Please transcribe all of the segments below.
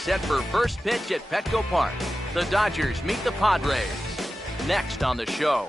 set for first pitch at Petco Park. The Dodgers meet the Padres. Next on the show.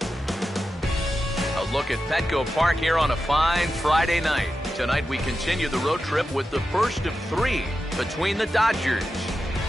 A look at Petco Park here on a fine Friday night. Tonight we continue the road trip with the first of three between the Dodgers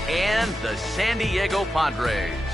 and the San Diego Padres.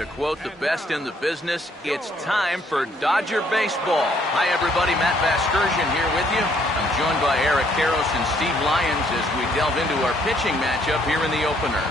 To quote the best in the business, it's time for Dodger baseball. Hi, everybody. Matt Vasgersian here with you. I'm joined by Eric Karros and Steve Lyons as we delve into our pitching matchup here in the opener.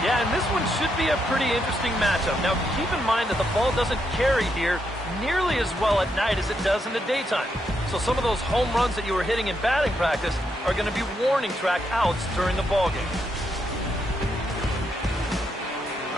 Yeah, and this one should be a pretty interesting matchup. Now, keep in mind that the ball doesn't carry here nearly as well at night as it does in the daytime. So some of those home runs that you were hitting in batting practice are going to be warning track outs during the ball game.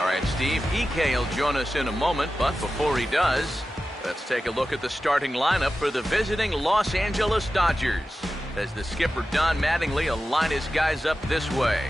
All right, Steve, EK will join us in a moment, but before he does, let's take a look at the starting lineup for the visiting Los Angeles Dodgers. As the skipper Don Mattingly will line his guys up this way.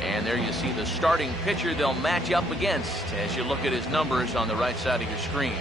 And there you see the starting pitcher they'll match up against as you look at his numbers on the right side of your screen.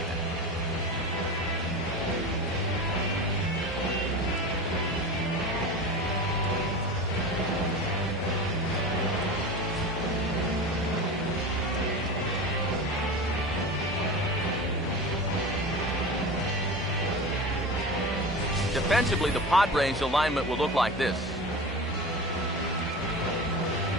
The Padres alignment will look like this.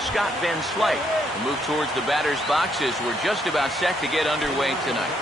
Scott Van Slyke will move towards the batter's boxes. We're just about set to get underway tonight.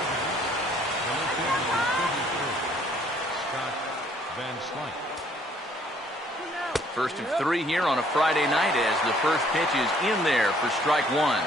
Scott Van Slyke. First of three here on a Friday night as the first pitch is in there for strike one.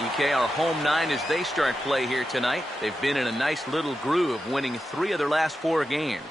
EK, our home nine as they start play here tonight. They've been in a nice little groove, winning three of their last four games.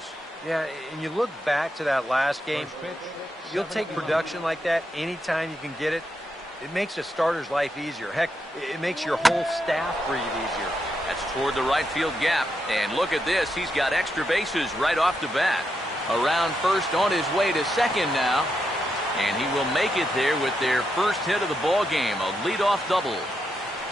Yeah, and you look back to that last game, you'll take production like that anytime you can get it. It makes a starter's life easier. Heck, it makes your whole staff breathe easier. That's toward the right field gap. And look at this. He's got extra bases right off the bat. Around first on his way to second now. And he will make it there with their first hit of the ball game, a leadoff double.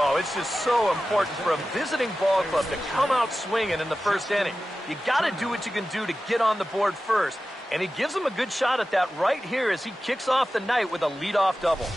Oh, it's just so important for a visiting ball club to come out swinging in the first inning. You got to do what you can do to get on the board first. And he gives him a good shot at that right here as he kicks off the night with a leadoff double.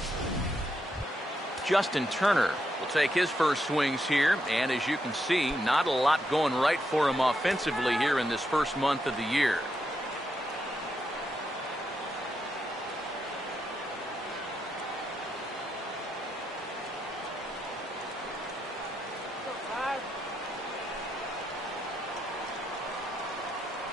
Justin Turner take his first swings here. And as you can see, not a lot going right for him offensively here in this first month of the year.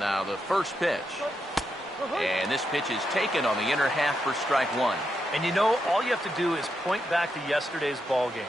Now the first pitch. And this pitch is taken on the inner half for strike one. And you know, all you have to do is point back to yesterday's ball game.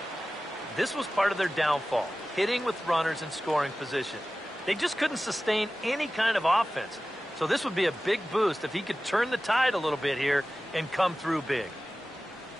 This was part of their downfall, hitting with runners in scoring position. They just couldn't sustain any kind of offense. So this would be a big boost if he could turn the tide a little bit here and come through big.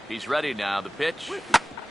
He's ready now, the pitch.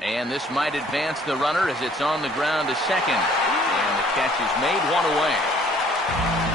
And this might advance the runner as it's on the ground to second. And the catch is made one away.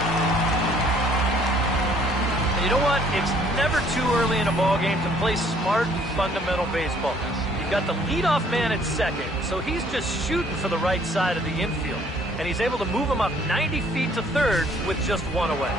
You know what? It's never too early in a ball game to play smart, fundamental baseball. You've got the leadoff man at second, so he's just shooting for the right side of the infield. And he's able to move him up 90 feet to third with just one away.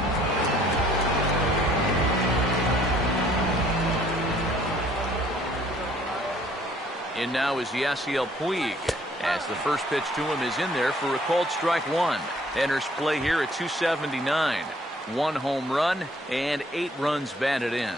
In now is Yasiel Puig. As the first pitch to him is in there for a called strike one. Enters play here at 279. One home run and eight runs batted in.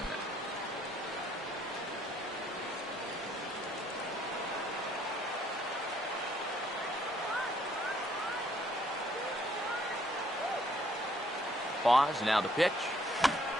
Pause, now the pitch.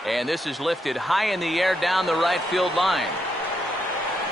And this is lifted high in the air down the right field line.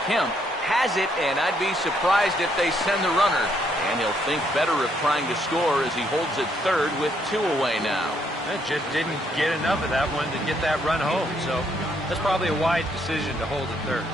Kemp has it, and I'd be surprised if they send the runner. And he'll think better of trying to score as he holds it third with two away now. That just didn't get enough of that one to get that run home. So that's probably a wise decision to hold it third.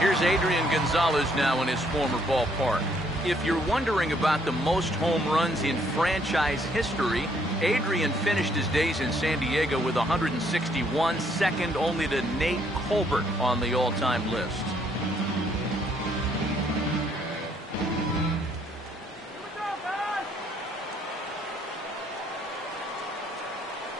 Here's Adrian Gonzalez now in his former ballpark. If you're wondering about the most home runs in franchise history, Adrian finished his days in San Diego with 161, second only to Nate Colbert on the all-time list.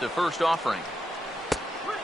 The first offering.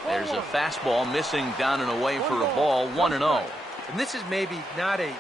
There's a fastball missing down and away for a ball, 1 0. And this is maybe not a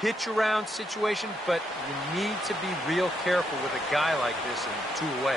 pitch around situation, but you need to be real careful with a guy like this and two away.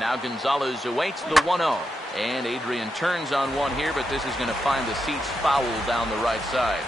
Now Gonzalez awaits the 1 0. And Adrian turns on one here, but this is going to find the seats foul down the right side.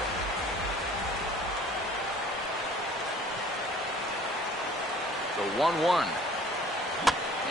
The 1 1.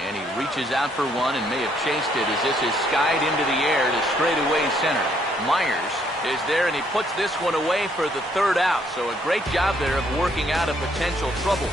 And he reaches out for one and may have chased it as this is skied into the air to straightaway center. Myers is there and he puts this one away for the third out. So a great job there of working out a potential trouble.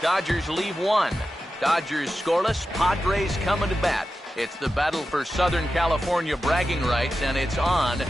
Dodgers leave one. Dodgers scoreless. Padres coming to bat. It's the battle for Southern California bragging rights and it's on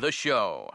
the show.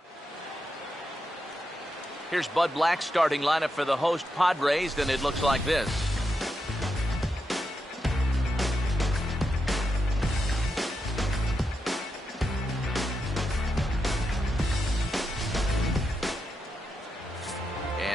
Here's Bud Black's starting lineup for the host Padres, and it looks like this.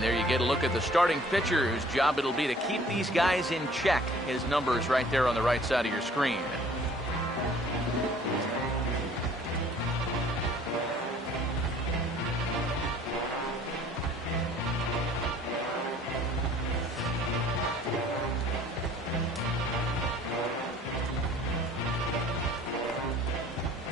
And there you get a look at the starting pitcher whose job it'll be to keep these guys in check. His numbers right there on the right side of your screen.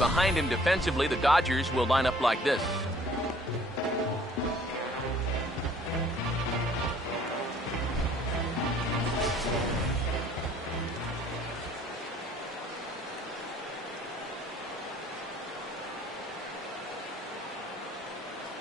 Behind him defensively, the Dodgers will line up like this.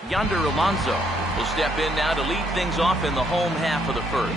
Yonder Alonso will step in now to lead things off in the home half of the first.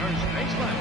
First baseman,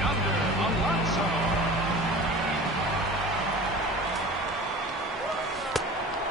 Yonder Alonso.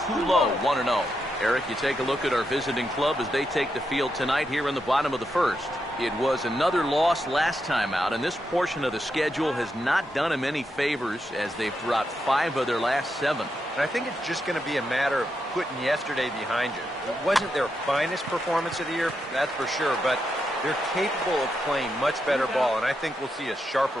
Too low, 1 0. Eric, you take a look at our visiting club as they take the field tonight here in the bottom of the first. It was another loss last time out, and this portion of the schedule has not done them any favors as they've dropped five of their last seven. And I think it's just going to be a matter of putting yesterday behind you. It wasn't their finest performance of the year, that's for sure, but they're capable of playing much better ball, and I think we'll see a sharper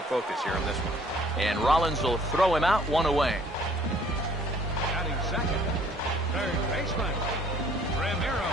focus here on this one. And Rollins will throw him out one away. Ramiro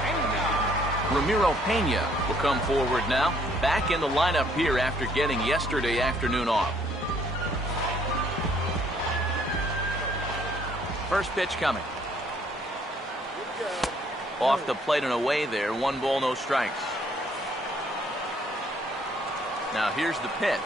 Pena. Ramiro Pena will come forward now, back in the lineup here after getting yesterday afternoon off. First pitch coming. Off the plate and away there, one ball, no strikes. Now here's the pitch.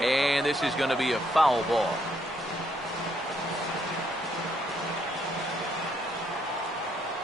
And this is going to be a foul ball.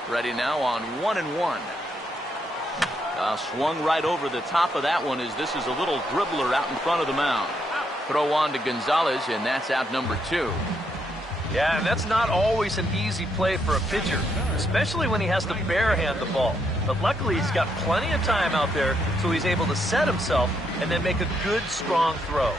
Ready now on one and one. Uh, swung right over the top of that one as this is a little dribbler out in front of the mound. Throw on to Gonzalez, and that's out number two. Yeah, and that's not always an easy play for a pitcher, especially when he has to barehand the ball. But luckily, he's got plenty of time out there, so he's able to set himself and then make a good, strong throw.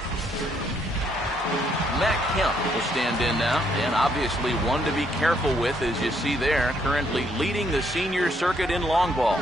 Matt Kemp will stand in now, and obviously one to be careful with, as you see there, currently leading the senior circuit in long balls.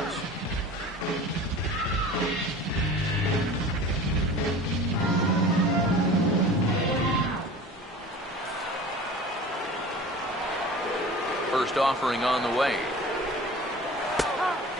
First offering on the way.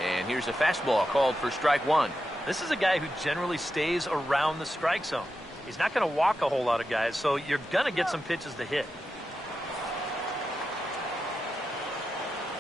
And here's a fastball called for strike one. This is a guy who generally stays around the strike zone. He's not going to walk a whole lot of guys, so you're going to get some pitches to hit.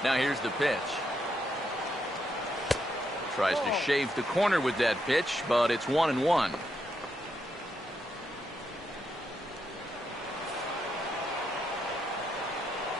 Now here's the pitch. Tries to oh. shave the corner with that pitch, but it's one and one.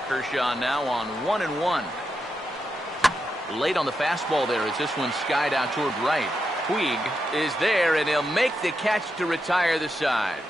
Kershaw now on one and one. Late on the fastball there as this one skied out toward right. Puig is there, and he'll make the catch to retire the side.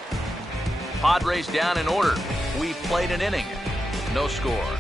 Padres down in order. We've played an inning. No score.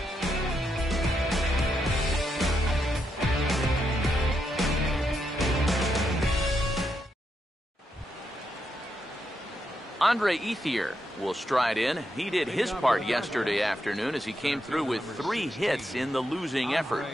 Andre Ethier will stride in. He did his part yesterday afternoon as he came through with three hits in the losing effort.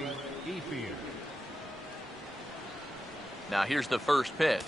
Now here's the first pitch.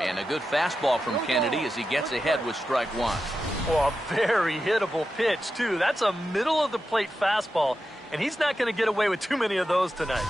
And a good fastball from Kennedy as he gets ahead with strike one. Oh, a very hittable pitch, too. That's a middle of the plate fastball, and he's not going to get away with too many of those tonight.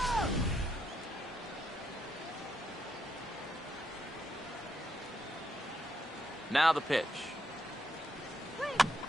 Now the pitch.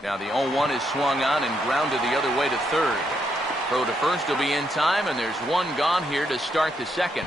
Now the 0-1 is swung on and grounded the other way to third. Throw to first will be in time, and there's one gone here to start the second.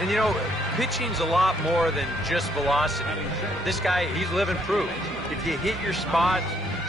And you know, pitching's a lot more than just velocity. This guy, he's living proof. If you hit your spots,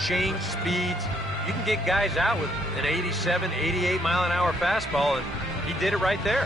change speeds, you can get guys out with an 87, 88 mile an hour fastball, and he did it right there.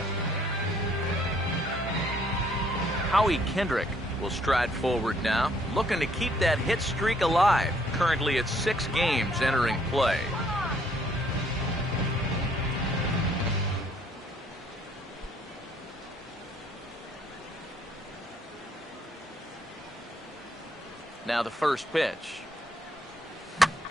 Howie Kendrick will stride forward now, looking to keep that hit streak alive. Currently at six games entering play. Now the first pitch.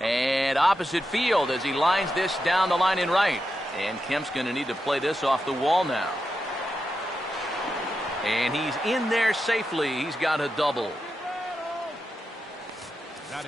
And opposite field as he lines this down the line in right. And Kemp's going to need to play this off the wall now. And he's in there safely. He's got a double.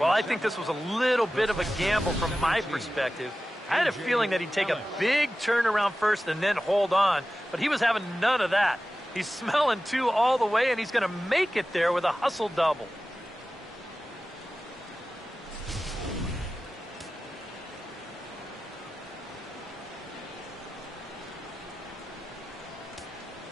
Well, I think this was a little bit of a gamble from my perspective. I had a feeling that he'd take a big turn around first and then hold on, but he was having none of that. He's smelling two all the way, and he's going to make it there with a hustle double.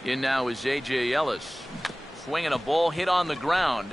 In now is A.J. Ellis. Swinging a ball hit on the ground.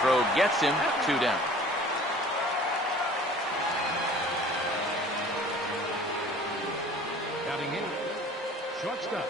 Throw gets him two down. Batting in, shortstop,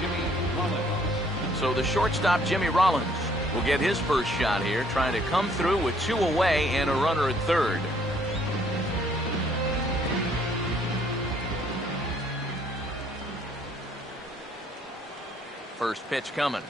Jimmy Rollins. So the shortstop, Jimmy Rollins, will get his first shot here, trying to come through with two away and a runner at third. First pitch coming.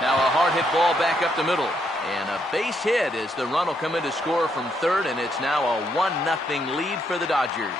Now a hard hit ball back up the middle. And a base hit as the run will come in to score from third, and it's now a 1-0 lead for the Dodgers.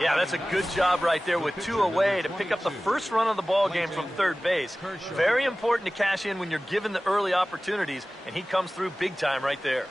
Yeah, that's a good job right there with two away to pick up the first run of the ball game from third base. Very important to cash in when you're given the early opportunities, and he comes through big time right there.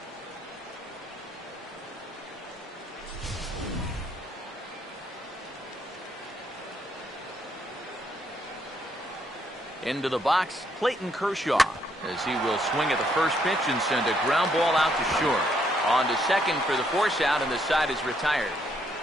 Into the box, Clayton Kershaw, as he will swing at the first pitch and send a ground ball out to short. On to second for the force out, and the side is retired.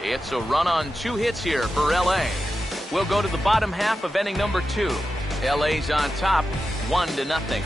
It's a run on two hits here for L.A. We'll go to the bottom half of inning number two. L.A.'s on top, one to nothing.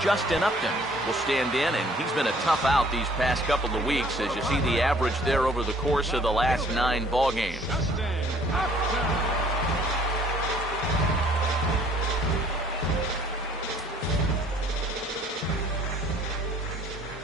Justin Upton will stand in, and he's been a tough out these past couple of weeks as you see the average there over the course of the last nine ball games.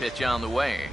Pitch on the way.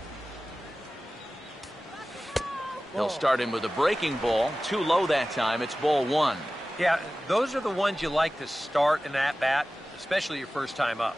He'll start him with a breaking ball. Too low that time. It's ball one. Yeah, those are the ones you like to start in that bat, especially your first time up.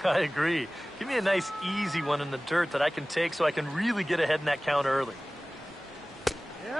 I agree. Give me a nice, easy one in the dirt that I can take so I can really get ahead in that count early.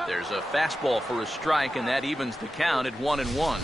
There's a fastball for a strike, and that evens the count at one and one.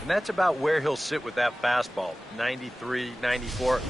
And that's about where he'll sit with that fastball 93, 94. And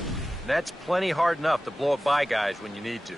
that's plenty hard enough to blow it by guys when you need to.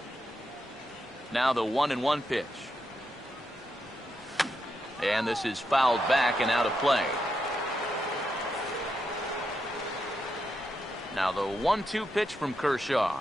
Now the one and one pitch. And this is fouled back and out of play. Now the one-two pitch from Kershaw.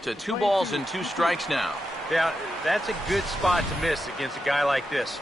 To two balls and two strikes now. Yeah, that's a good spot to miss against a guy like this.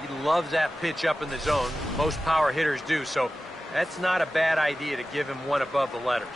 He loves that pitch up in the zone. Most power hitters do, so That's not a bad idea to give him one above the letters.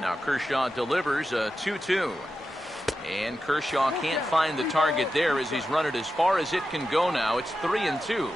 Now Kershaw delivers a 2-2. And Kershaw can't find the target there as he's run it as far as it can go now. It's 3 and 2.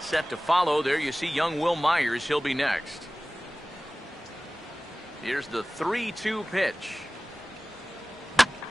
Set to follow. There you see young Wil Myers. He'll be next. Here's the 3-2 pitch.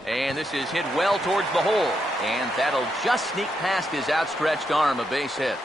And this is hit well towards the hole. And that'll just sneak past his outstretched arm, a base hit.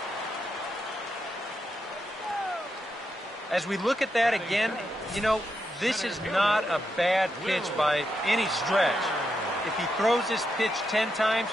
As we look at that again, you know, this is not a bad pitch by any stretch. If he throws this pitch 10 times,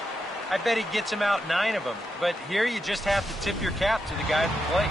I bet he gets him out nine of them. But here you just have to tip your cap to the guy at the plate.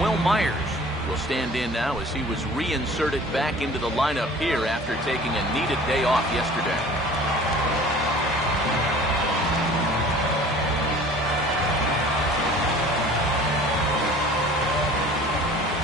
Wil Myers will stand in now as he was reinserted back into the lineup here after taking a needed day off yesterday.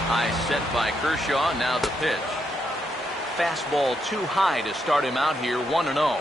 High set by Kershaw, now the pitch. Fastball too high to start him out here, 1-0.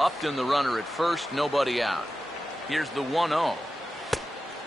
Upton the runner at first, nobody out. Here's the 1-0.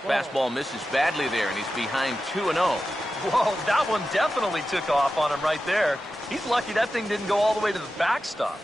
Fastball misses badly there, and he's behind 2-0. Whoa, that one definitely took off on him right there. He's lucky that thing didn't go all the way to the backstop.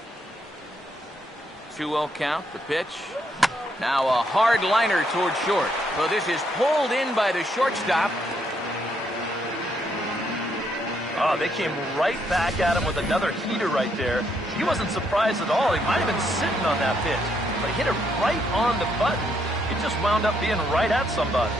2-0 count, the pitch. Now a hard liner towards short. So this is pulled in by the shortstop. Oh, they came right back at him with another heater right there. He wasn't surprised at all. He might have been sitting on that pitch, but he hit it right on the button. It just wound up being right at somebody.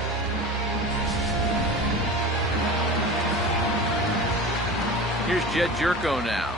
Here's Jedd Gyorko now.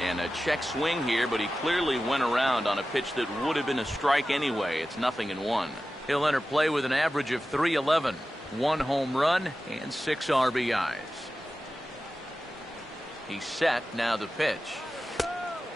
And a check swing here, but he clearly went around on a pitch that would have been a strike anyway. It's nothing in one. He'll enter play with an average of 311, one home run, and six RBIs. He's set, now the pitch.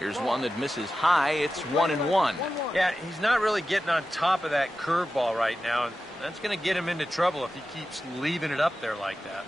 Here's one that misses high. It's one and one. Yeah, he's not really getting on top of that curveball right now, and that's going to get him into trouble if he keeps leaving it up there like that.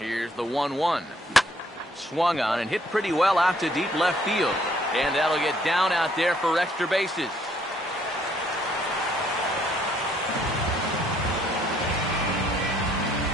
Here's the 1 1. Swung on and hit pretty well out to deep left field. And that'll get down out there for extra bases.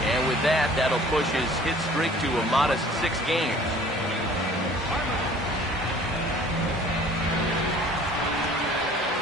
And with that, that'll push his hit streak to a modest six games.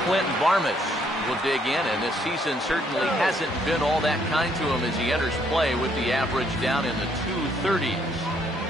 Clint Barmes will dig in, and this season certainly hasn't been all that kind to him as he enters play with the average down in the 230s.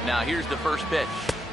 Now here's the first pitch,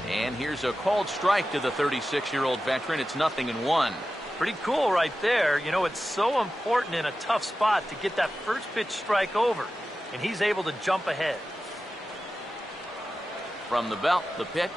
and here's a called strike to the 36-year-old veteran. It's nothing in one. Pretty cool right there. You know, it's so important in a tough spot to get that first pitch strike over, and he's able to jump ahead. From the belt, the pitch.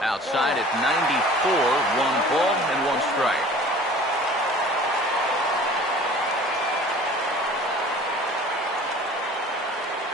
Outside at 94, one ball and one strike.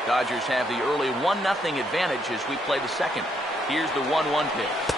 Dodgers have the early 1-0 advantage as we play the second. Here's the 1-1 pitch.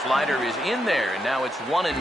Slider is in there, and now it's 1 and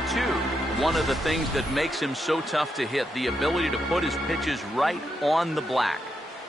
2. One of the things that makes him so tough to hit, the ability to put his pitches right on the black.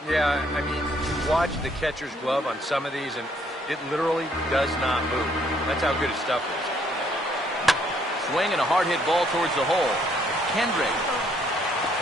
Yeah, I mean, you watch the catcher's glove on some of these, and it literally does not move. That's how good his stuff is. Swing and a hard hit ball towards the hole. Kendrick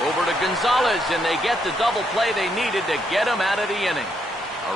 over to Gonzalez, and they get the double play they needed to get him out of the inning.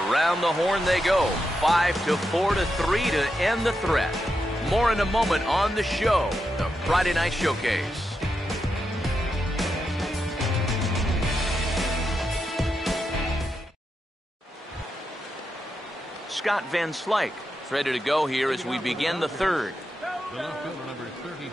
Around the horn they go. Five to four to three to end the threat. More in a moment on the show, the Friday Night Showcase. Scott Van Slyke ready to go here as we begin the third. The left fielder, number 33,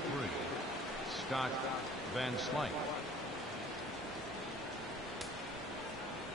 Scott Van Slyke.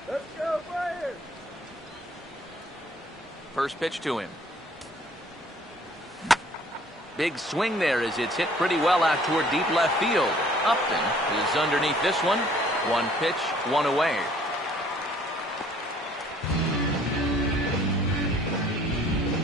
Let's go, Flyers! First pitch to him. Big swing there as it's hit pretty well out toward deep left field. Upton is underneath this one. One pitch, one away.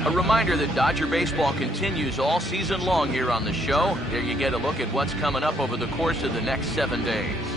A reminder that Dodger baseball continues all season long here on the show. There you get a look at what's coming up over the course of the next seven days.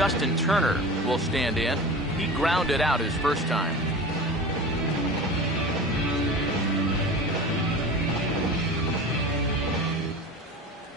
Justin Turner will stand in. He grounded out his first time.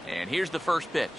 And here's the first pitch.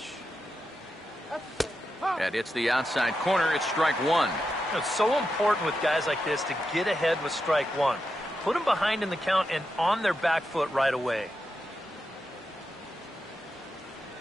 And it's the outside corner. It's strike one. It's so important with guys like this to get ahead with strike one. Put them behind in the count and on their back foot right away.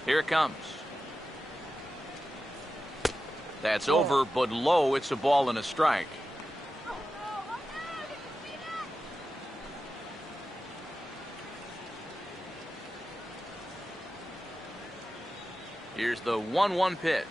Here it comes. That's over, but low. It's a ball and a strike. Here's the 1 1 pitch.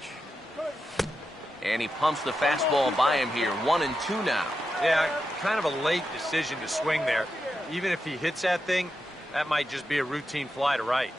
And he pumps the fastball by him here. One and two now. Yeah, kind of a late decision to swing there. Even if he hits that thing, that might just be a routine fly to right.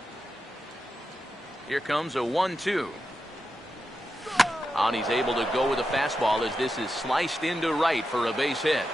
Here comes a 1 2. And he's able to go with a fastball as this is sliced into right for a base hit.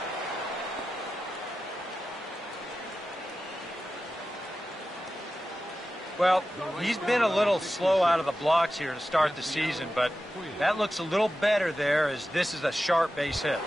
Well, he's been a little slow out of the blocks here to start the season, but that looks a little better there as this is a sharp base hit.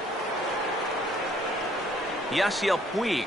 Yasiel Puig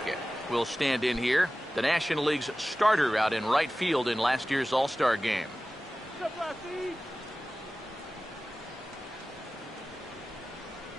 will stand in here, the National League's starter out in right field in last year's All-Star game.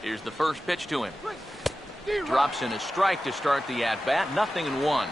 Here's the first pitch to him. Drops in a strike to start the at-bat, nothing in one.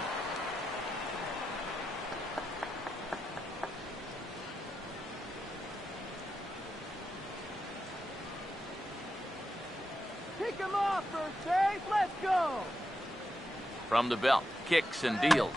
Kick him off, base. Let's go. From the belt, kicks and deals.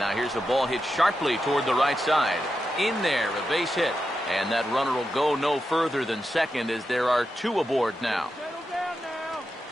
Now here's a ball hit sharply toward the right side. In there, a base hit. And that runner will go no further than second as there are two aboard now.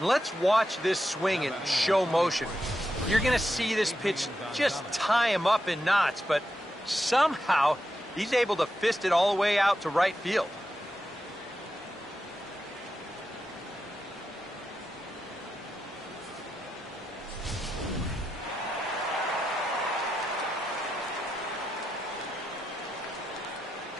Now. Let's watch this swing in show motion. You're going to see this pitch just tie him up in knots, but somehow he's able to fist it all the way out to right field.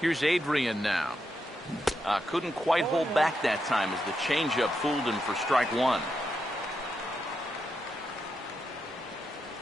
Here's Adrian now. Uh, couldn't quite hold back that time as the changeup fooled him for strike one.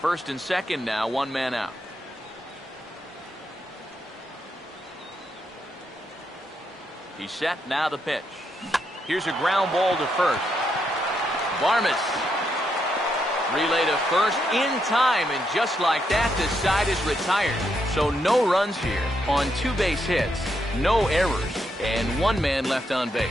First and second now, one man out. He's set, now the pitch. Here's a ground ball to first. Barmes. Relay to first in time, and just like that, the side is retired. So no runs here on two base hits, no errors, and one man left on base.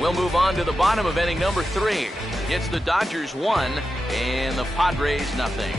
We'll move on to the bottom of inning number three. It's the Dodgers one and the Padres nothing.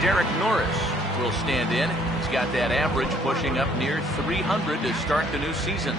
Derek Norris will stand in. He's got that average pushing up near 300 to start the new season.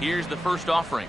Here's the first offering.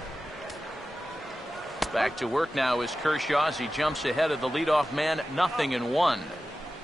Back to work now is Kershaw as he jumps ahead of the leadoff man, nothing in one.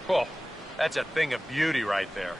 Oh, that's a thing of beauty right there.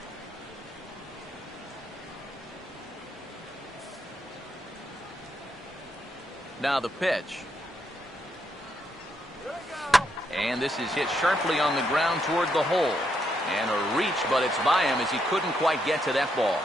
Now the pitch. Here we go. And this is hit sharply on the ground toward the hole. And a reach, but it's by him as he couldn't quite get to that ball.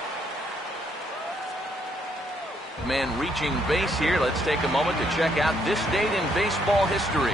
Man reaching base here. Let's take a moment to check out this date in baseball history.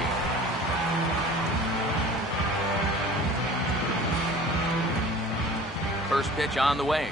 First pitch on the way.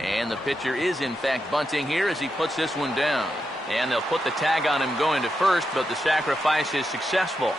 And the pitcher is in fact bunting here as he puts this one down. And they'll put the tag on him going to first, but the sacrifice is successful.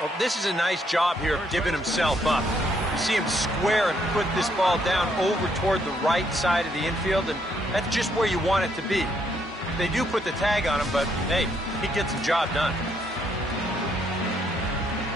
Well, this is a nice job here of giving himself up. You see him square and put this ball down over toward the right side of the infield, and that's just where you want it to be. They do put the tag on him, but hey, he gets the job done.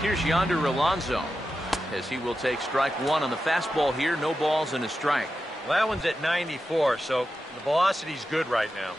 Here's Yonder Alonso as he will take strike one on the fastball here. No balls and a strike. Well, that one's at 94, so the velocity's good right now.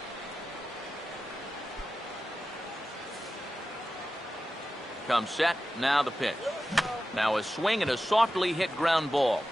Comes set. Now the pitch. Now a swing and a softly hit ground ball.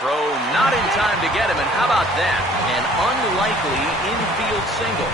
Throw not in time to get him, and how about that? An unlikely infield single.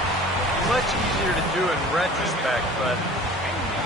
much easier to do in retrospect, but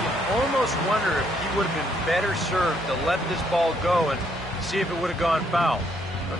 you almost wonder if he would have been better served to let this ball go and see if it would have gone foul.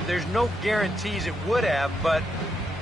There's no guarantees it would have, but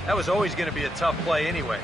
that was always going to be a tough play anyway.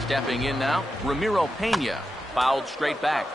Stepping in now, Ramiro Pena. Fouled straight back.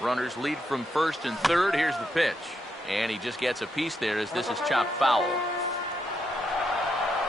Runners lead from first and third. Here's the pitch. And he just gets a piece there as this is chopped foul.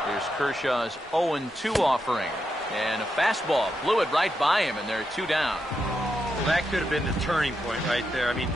Here's Kershaw's 0-2 offering. And a fastball blew it right by him, and they're two down. Well, that could have been the turning point right there. I mean,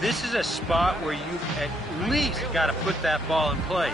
this is a spot where you've at least got to put that ball in play.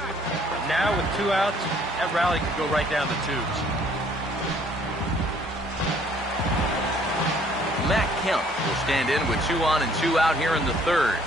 Now with two outs, that rally could go right down the tubes. Matt Kemp will stand in with two on and two out here in the third.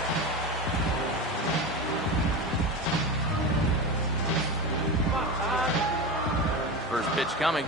First pitch coming.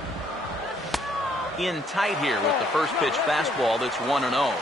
In tight here with the first pitch fastball that's 1 and 0.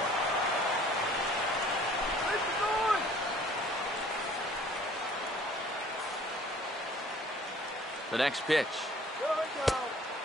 The next pitch.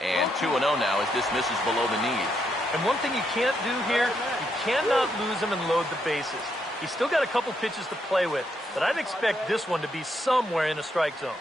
And 2 0 now as this misses below the knees. And one thing you can't do here, you cannot lose him and load the bases. He's still got a couple pitches to play with, but I'd expect this one to be somewhere in a strike zone.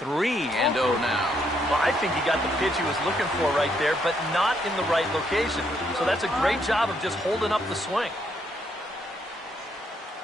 3 and 0 now. Well, I think he got the pitch he was looking for right there, but not in the right location. So that's a great job of just holding up the swing.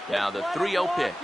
Now the 3-0 pitch.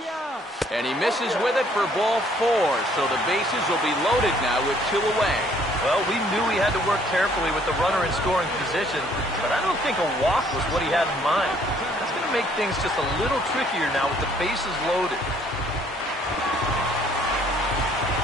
And he misses with it for ball four, so the bases will be loaded now with two away. Well, we knew he had to work carefully with the runner in scoring position, but I don't think a walk was what he had in mind. That's going to make things just a little trickier now with the bases loaded.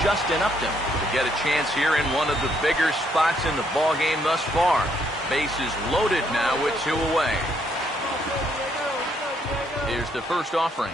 Justin Upton to get a chance here in one of the bigger spots in the ball game thus far. Bases loaded now with two away. Here's the first offering.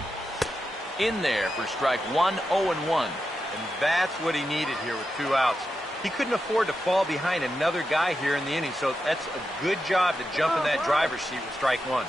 In there for strike one, 0 and 1. And that's what he needed here with two outs. He couldn't afford to fall behind another guy here in the inning, so that's a good job to jump in that uh-huh. driver's seat with strike one.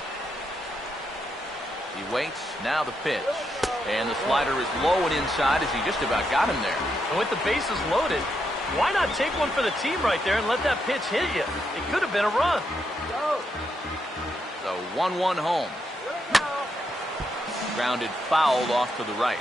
He waits. Now the pitch. And the slider is low and inside as he just about got him there. And with the bases loaded, why not take one for the team right there and let that pitch hit you? It could have been a run. So 1-1 home. Grounded fouled off to the right.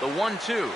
The 1-2.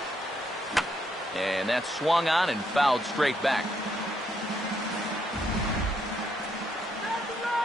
And that's swung on and fouled straight back.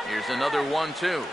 Here's another 1-2.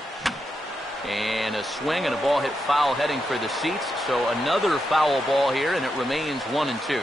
And a swing and a ball hit foul heading for the seats. So another foul ball here, and it remains 1 and 2.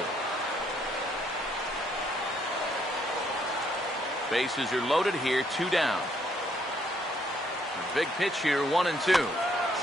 Bases are loaded here, two down. A big pitch here, one and two.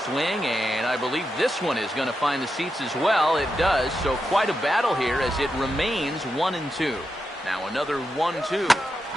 Swing, and I believe this one is going to find the seats as well. It does, so quite a battle here as it remains one and two. Now another one-two.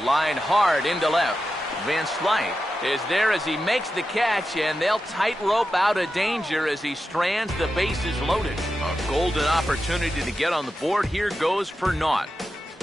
Line hard into left. Van Slyke is there as he makes the catch, and they'll tightrope out of danger as he strands the bases loaded. A golden opportunity to get on the board here goes for naught.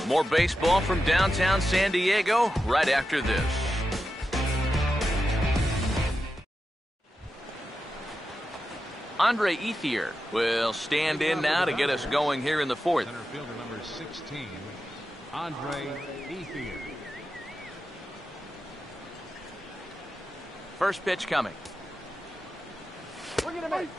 More baseball from downtown San Diego right after this. Andre Ethier will stand in now to get us going here in the fourth. Center fielder number 16, Andre Ethier. First pitch coming.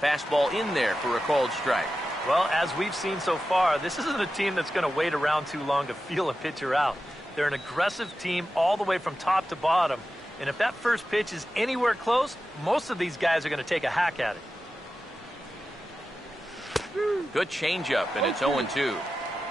Fastball in there for a called strike. Well, as we've seen so far, this isn't a team that's going to wait around too long to feel a pitcher out. They're an aggressive team all the way from top to bottom. And if that first pitch is anywhere close, most of these guys are going to take a hack at it. Good changeup, and it's 0-2.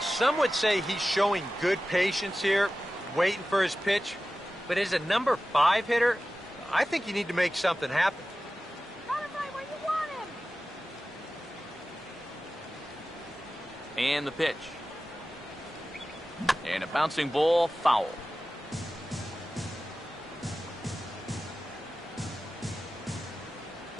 Some would say he's showing good patience here, waiting for his pitch. But as a number five hitter, I think you need to make something happen. And the pitch. And a bouncing ball, foul.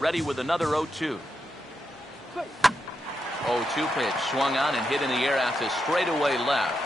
Ready with another 0-2. 0-2 pitch swung on and hit in the air out to straightaway left.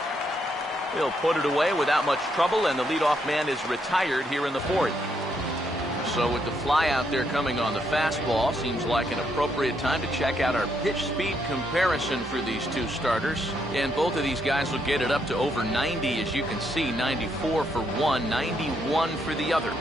He'll put it away without much trouble, and the leadoff man is retired here in the fourth. So with the fly out there coming on the fastball, seems like an appropriate time to check out our pitch speed comparison for these two starters. And both of these guys will get it up to over 90, as you can see, 94 for one, 91 for the other.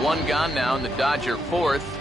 One gone now in the Dodger fourth.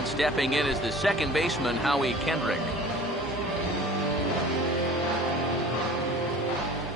And stepping in is the second baseman, Howie Kendrick.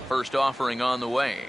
First offering on the way.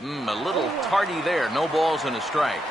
Mm, a little tardy there. No balls and a strike.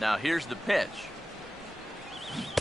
Now here's the pitch.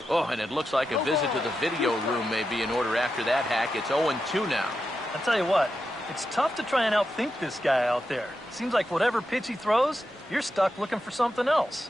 Oh, and it looks like a visit to the video room may be in order after that hack. It's 0-2 now. I tell you what, it's tough to try and outthink this guy out there. Seems like whatever pitch he throws, you're stuck looking for something else.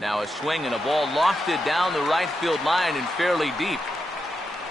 Now a swing and a ball lofted down the right field line and fairly deep.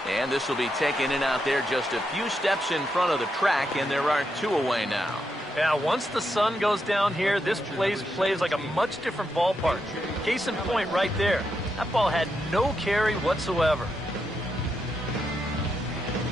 And this will be taken in out there just a few steps in front of the track, and there are two away now. Yeah, once the sun goes down here, this place plays like a much different ballpark. Case in point right there. That ball had no carry whatsoever.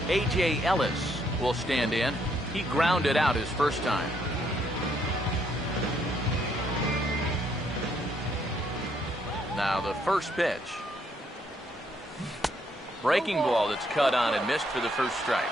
A.J. Ellis will stand in. He grounded out his first time. Now the first pitch. Breaking ball that's cut on and missed for the first strike.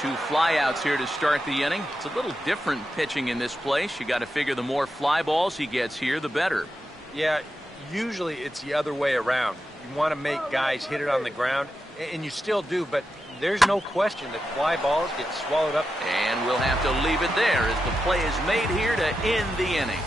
Two flyouts here to start the inning. It's a little different pitching in this place. You got to figure the more fly balls he gets here, the better. Yeah, usually it's the other way around. You want to make guys hit it on the ground, and you still do, but there's no question that fly balls get swallowed up. And we'll have to leave it there as the play is made here to end the inning.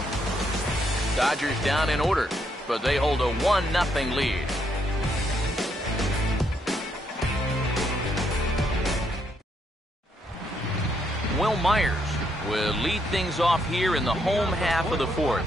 Dodgers down in order, but they hold a 1-0 lead. Wil Myers will lead things off here in the home half of the fourth.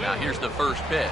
Now here's the first pitch.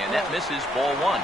And that misses ball one.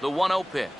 The 1-0 pitch.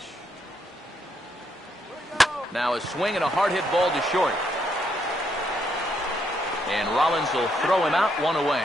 Now a swing and a hard hit ball to short. And Rollins will throw him out one away.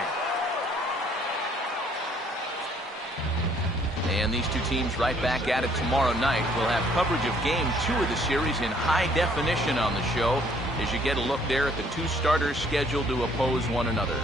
And these two teams right back at it tomorrow night. We'll have coverage of game two of the series in high definition on the show as you get a look there at the two starters scheduled to oppose one another.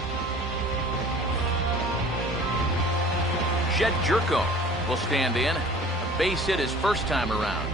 Jedd Gyorko will stand in. A base hit his first time around.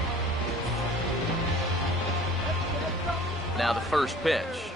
Now the first pitch.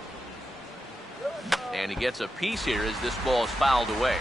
And he gets a piece here as this ball is fouled away.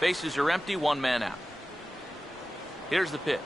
Bases are empty, one man out. Here's the pitch.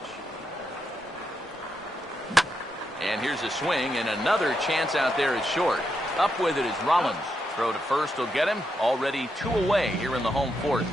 And here's a swing, and another chance out there is short. Up with it is Rollins. Throw to first will get him. Already two away here in the home fourth.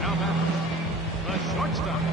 Now back, the shortstop,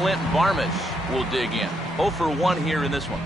Clint Barmes will dig in. 0 for 1 here in this one.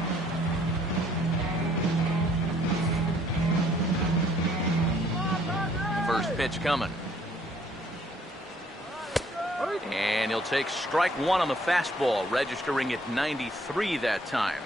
First pitch coming. And he'll take strike one on the fastball, registering at 93 that time.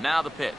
Now the pitch.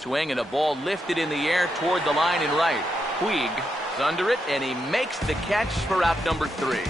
Swing and a ball lifted in the air toward the line and right. Puig is under it, and he makes the catch for out number three.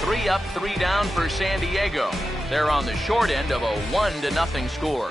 Three up, three down for San Diego. They're on the short end of a one to nothing score.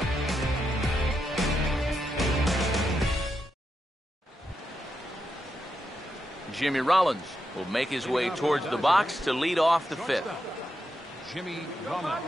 Jimmy Rollins will make his way towards the box to lead off the fifth. Jimmy Rollins.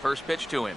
First pitch to him.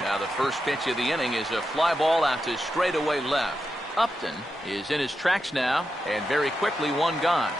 Now the first pitch of the inning is a fly ball out to straightaway left. Upton is in his tracks now, and very quickly one gone.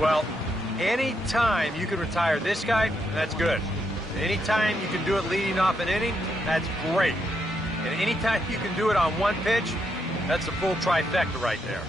Well, any time you can retire this guy, that's good. Anytime you can do it leading off an inning, that's great. And anytime you can do it on one pitch, that's a full trifecta right there.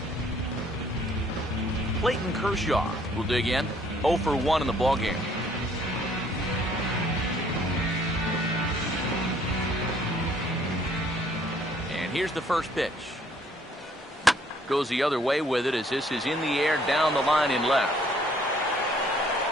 Clayton Kershaw will dig in. 0 for 1 in the ballgame. And here's the first pitch. Goes the other way with it as this is in the air down the line in left.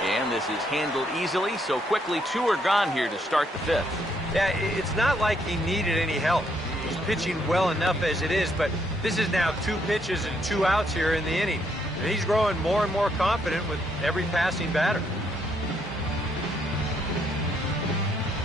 And this is handled easily, so quickly two are gone here to start the fifth. Yeah, it's not like he needed any help. He's pitching well enough as it is, but this is now two pitches and two outs here in the inning. And he's growing more and more confident with every passing batter.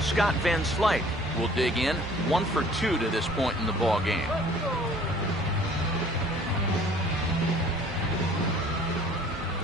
Scott Van Slyke will dig in. One for two to this point in the ball game.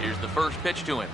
Here's the first pitch to him.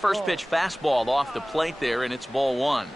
First pitch fastball off the plate there, and it's ball one.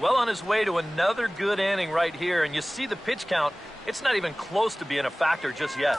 Well on his way to another good inning right here, and you see the pitch count. It's not even close to being a factor just yet.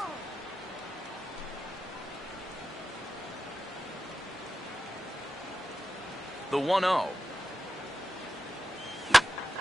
The 1 0.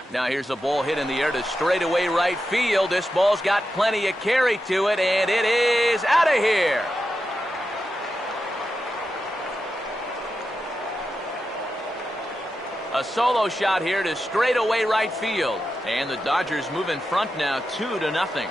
Now here's a ball hit in the air to straightaway right field. This ball's got plenty of carry to it, and it is out of here. A solo shot here to straightaway right field. And the Dodgers move in front now, 2 to nothing.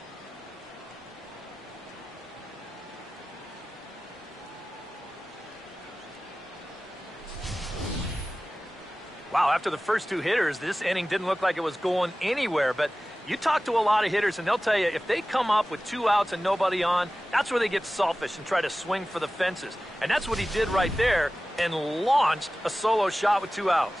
After the first two hitters, this inning didn't look like it was going anywhere. But you talk to a lot of hitters, and they'll tell you if they come up with two outs and nobody on, that's where they get selfish and try to swing for the fences. And that's what he did right there and launched a solo shot with two outs.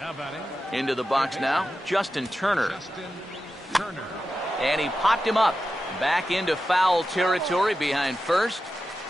Now batting, Into the box now, Justin Turner. Justin Turner. And he popped him up. Back into foul territory behind first.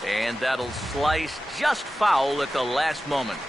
And that'll slice just foul at the last moment.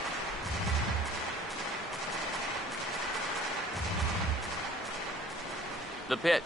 The pitch.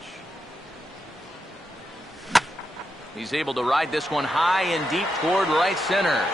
He's able to ride this one high and deep toward right center.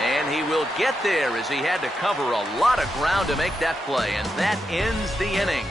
And he will get there as he had to cover a lot of ground to make that play. And that ends the inning.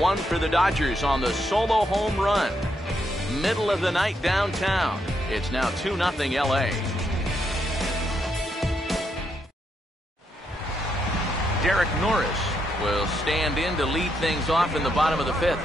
One for the Dodgers on the solo home run. Middle of the night downtown. It's now 2 0 LA. Derek Norris will stand in to lead things off in the bottom of the fifth.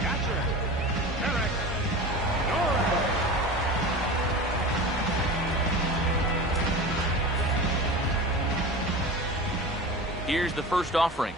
Catcher, Derek Norris. Here's the first offering.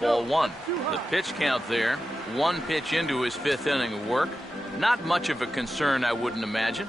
Ball one. The pitch count there. One pitch into his fifth inning of work. Not much of a concern, I wouldn't imagine.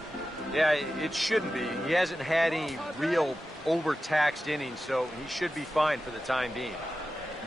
Yeah, it shouldn't be. He hasn't had any real overtaxed innings, so he should be fine for the time being.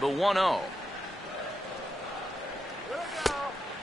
The 1 0.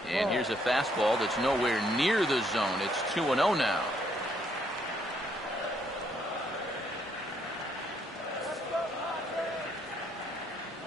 And here's a fastball that's nowhere near the zone. It's 2 0 now.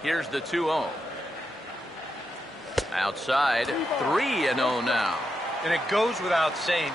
Here's the 2 0. Outside, 3 0 now. And it goes without saying,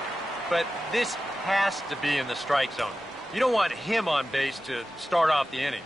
but this has to be in the strike zone. You don't want him on base to start off the inning.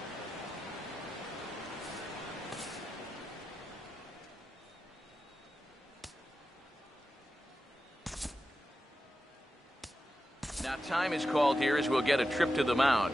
Now, time is called here as we'll get a trip to the mound.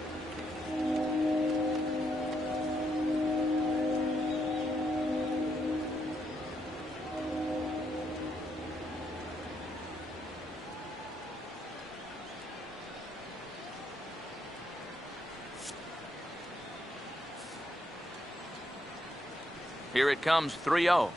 It comes 3 0.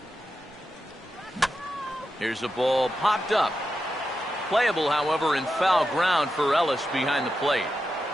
Here's a ball popped up. Playable, however, in foul ground for Ellis behind the plate.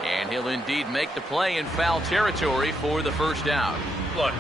And he'll indeed make the play in foul territory for the first out. Look,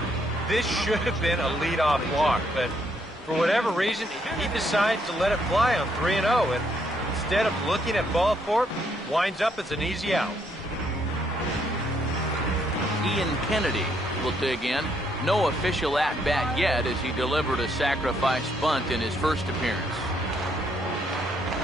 this should have been a leadoff walk, but for whatever reason, he decides to let it fly on 3 and 0, and Instead of looking at ball four, winds up as an easy out. Ian Kennedy will dig in. No official at-bat yet as he delivered a sacrifice bunt in his first appearance.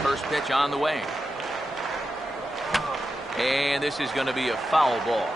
First pitch on the way. And this is going to be a foul ball.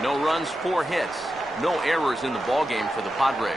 No runs, four hits. No errors in the ball game for the Padres.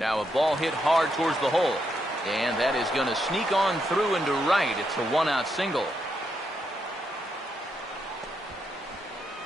Now a ball hit hard towards the hole. And that is going to sneak on through into right. It's a one-out single.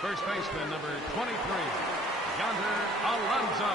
First baseman number 23, Yonder Alonso.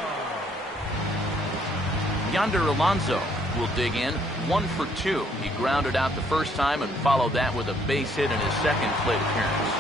Yonder Alonso will dig in. One for two. He grounded out the first time and followed that with a base hit in his second plate appearance.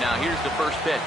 Now here's the first pitch.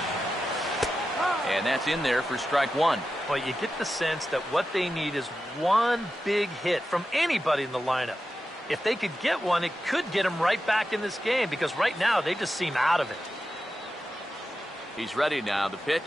And that's in there for strike one. Well, you get the sense that what they need is one big hit from anybody in the lineup. If they could get one, it could get them right back in this game because right now they just seem out of it. He's ready now. The pitch.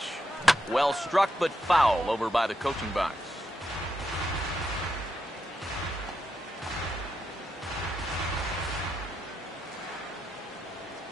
Well struck, but foul over by the coaching box.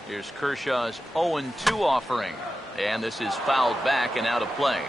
Here's Kershaw's 0-2 offering. And this is fouled back and out of play.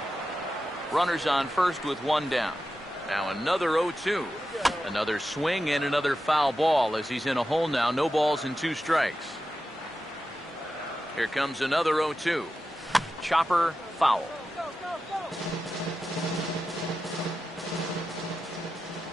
Runners on first with one down. Now another 0-2. Another swing and another foul ball as he's in a hole now. No balls and two strikes. Here comes another 0-2. Chopper foul.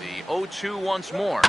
The 0-2 once more.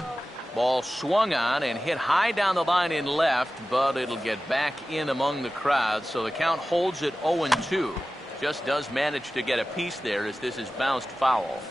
Ball swung on and hit high down the line in left, but it'll get back in among the crowd, so the count holds at 0-2. Just does manage to get a piece there as this is bounced foul.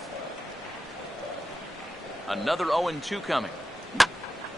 Another 0-2 coming.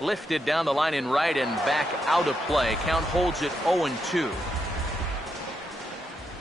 Lifted down the line in right and back out of play. Count holds at 0-2.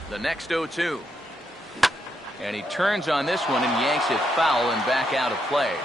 The next 0-2. And he turns on this one and yanks it foul and back out of play.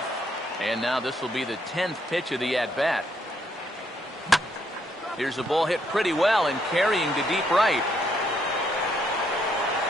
And now this will be the 10th pitch of the at-bat. Here's a ball hit pretty well and carrying to deep right.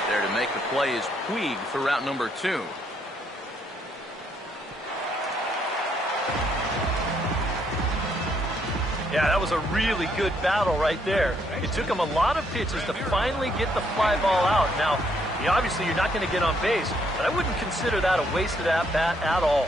There to make the play is Puig for route number two. Yeah, that was a really good battle right there. It took him a lot of pitches to finally get the fly ball out. Now, obviously you're not going to get on base, but I wouldn't consider that a wasted at-bat at all.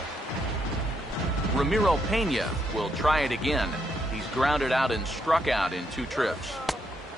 Ramiro Pena will try it again. He's grounded out and struck out in two trips.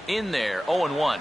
In there, 0-1.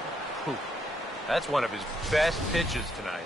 That's one of his best pitches tonight.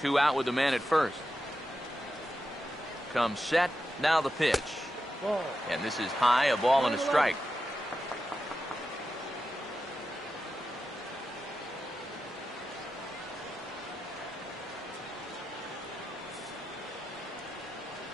Two out with the man at first. Comes set, now the pitch. And this is high, a ball and a strike.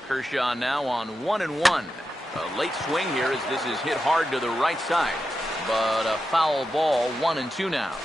Kershaw now on one and one. A late swing here as this is hit hard to the right side. But a foul ball, one and two now.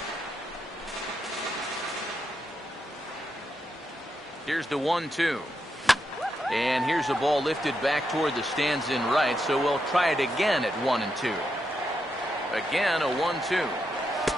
Here's the one two. And here's a ball lifted back toward the stands in right, so we'll try it again at one and two. Again, a one two.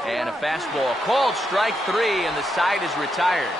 And a fastball called strike three, and the side is retired.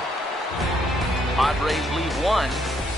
Padres leave one.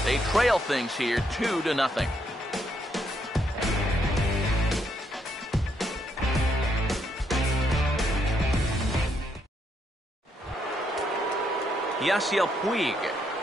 They trail things here two to nothing. Yasiel Puig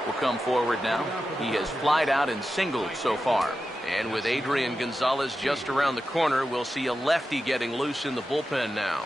will come forward now. He has flied out and singled so far. And with Adrian Gonzalez just around the corner, we'll see a lefty getting loose in the bullpen now.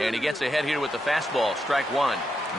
And he gets ahead here with the fastball, strike one.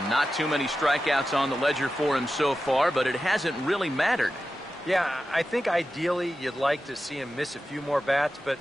Not too many strikeouts on the ledger for him so far, but it hasn't really mattered. Yeah, I think ideally you'd like to see him miss a few more bats, but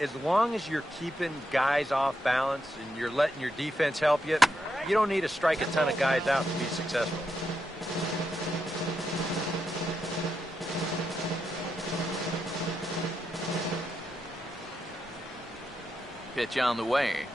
as long as you're keeping guys off balance and you're letting your defense help you, you don't need to strike a ton of guys out to be successful. Pitch on the way.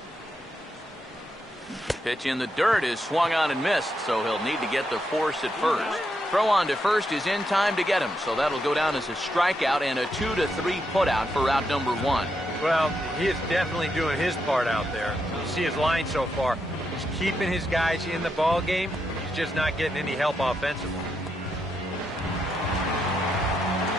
Pitch in the dirt is swung on and missed, so he'll need to get the force at first. Throw on to first is in time to get him, so that'll go down as a strikeout and a two to three putout for out number one. Well, he is definitely doing his part out there. You see his line so far. He's keeping his guys in the ball game. He's just not getting any help offensively.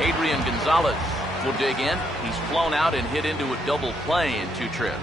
Adrian Gonzalez will dig in. He's flown out and hit into a double play in two trips.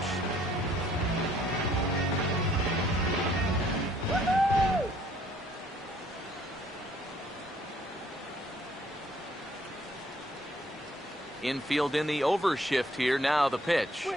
Infield in the overshift here. Now the pitch.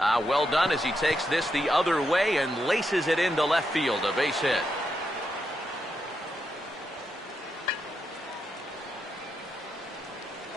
Ah, well done as he takes this the other way and laces it into left field. A base hit.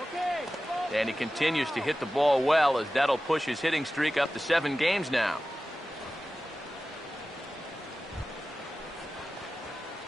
Okay, And he continues to hit the ball well as that'll push his hitting streak up to seven games now.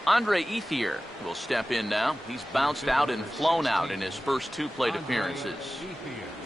Andre Ethier will step in now. He's bounced out and flown out in his first two plate appearances. Ethier.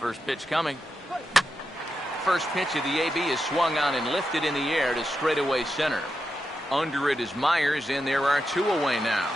First pitch coming. First pitch of the AB is swung on and lifted in the air to straightaway center. Under it is Myers, and there are two away now.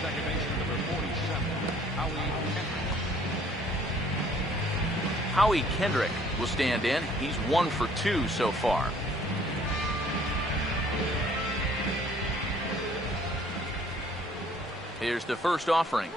Second baseman number 47, Howie Kendrick. Howie Kendrick will stand in. He's one for two so far. Here's the first offering.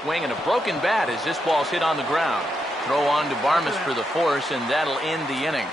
Swing and a broken bat as this ball's hit on the ground. Throw on to Barmes for the force, and that'll end the inning.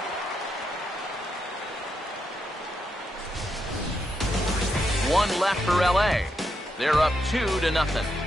One left for LA. They're up two to nothing.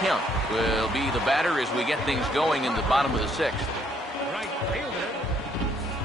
Kemp will be the batter as we get things going in the bottom of the sixth. Right fielder,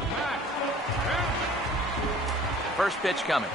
Matt Kemp. First pitch coming.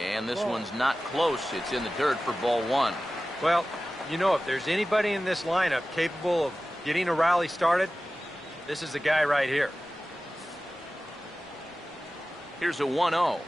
And this one's not close. It's in the dirt for ball one. Well, you know, if there's anybody in this lineup capable of getting a rally started, this is the guy right here. Here's a 1 0.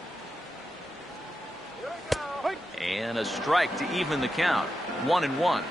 Here we go. And a strike to even the count. One and one.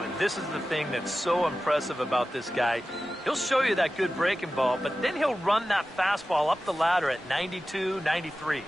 And this is the thing that's so impressive about this guy. He'll show you that good breaking ball, but then he'll run that fastball up the ladder at 92, 93.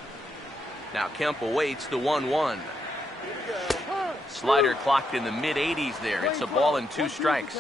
Now Kemp awaits the 1 1. Slider clocked in the mid 80s there. It's a ball and two strikes.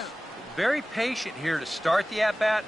Very patient here to start the at bat.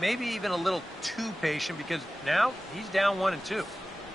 Maybe even a little too patient because now he's down one and two.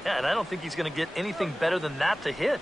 Yeah, and I don't think he's going to get anything better than that to hit.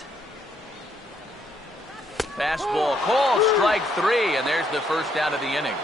Fastball call, strike three, and there's the first out of the inning.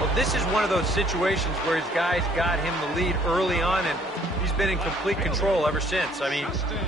Well, this is one of those situations where his guys got him the lead early on, and he's been in complete control ever since. I mean,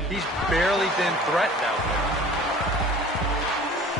he's barely been threatened out there.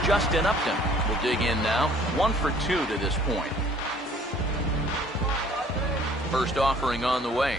Justin Upton will dig in now. One for two to this point. First offering on the way.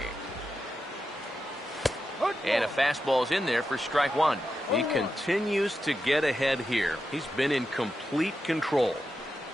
And a fastball's in there for strike one. He continues to get ahead here. He's been in complete control.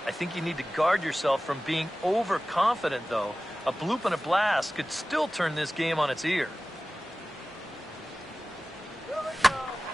I think you need to guard yourself from being overconfident, though. A bloop and a blast could still turn this game on its ear.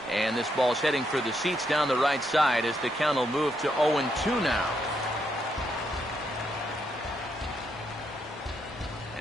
And this ball's heading for the seats down the right side as the count will move to 0-2 now.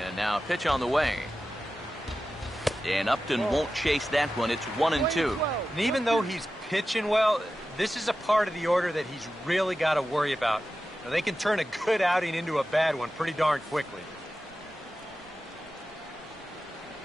And now a pitch on the way. And Upton won't chase that one. It's 1 and 2. And even though he's pitching well, this is a part of the order that he's really got to worry about. Now, they can turn a good outing into a bad one pretty darn quickly.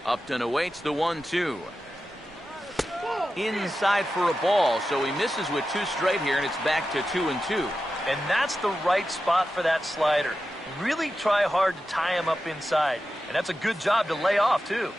Upton awaits the 1-2. Inside for a ball, so he misses with two straight here, and it's back to 2 and 2. And that's the right spot for that slider. Really try hard to tie him up inside. And that's a good job to lay off, too.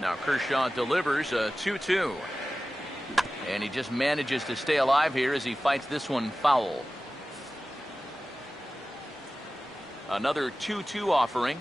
Now Kershaw delivers a 2-2. And he just manages to stay alive here as he fights this one foul. Another 2-2 offering.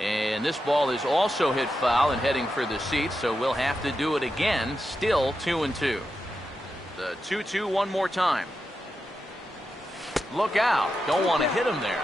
And this ball is also hit foul and heading for the seats, so we'll have to do it again. Still 2 and 2. The 2 2 one more time. Look out. Don't want to hit him there.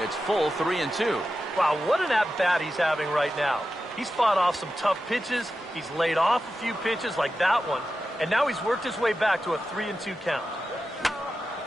It's full 3 and 2. Wow, what an at bat he's having right now. He's fought off some tough pitches, he's laid off a few pitches like that one, and now he's worked his way back to a 3 and 2 count.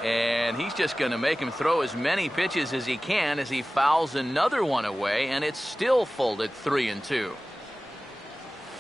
And he's just going to make him throw as many pitches as he can as he fouls another one away, and it's still folded 3 and 2.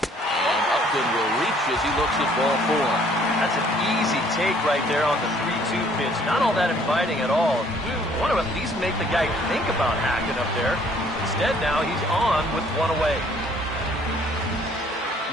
And Upton will reach as he looks at ball four. That's an easy take right there on the 3-2 pitch. Not all that inviting at all. You want to at least make the guy think about hacking up there. Instead now he's on with one away.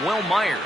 Wil Myers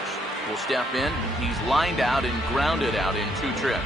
will step in. He's lined out and grounded out in two trips.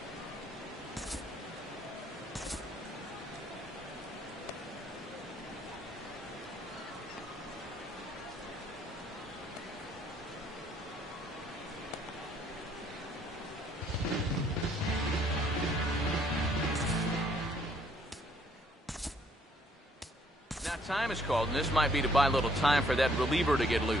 Time is called, and this might be to buy a little time for that reliever to get loose.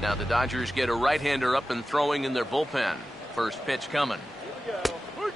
Now the Dodgers get a right-hander up and throwing in their bullpen. First pitch coming.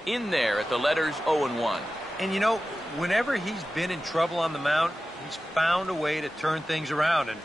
In there at the letters 0 and 1. And you know, whenever he's been in trouble on the mound, he's found a way to turn things around, and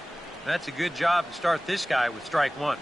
that's a good job to start this guy with strike one.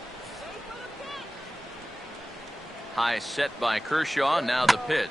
High set by Kershaw. Now the pitch.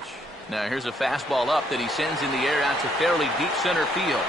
Now here's a fastball up that he sends in the air out to fairly deep center field.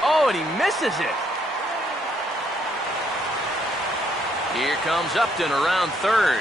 Oh, and he misses it. Here comes Upton around third.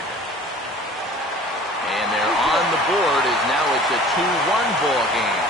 And they're on the board as now it's a 2-1 ball game.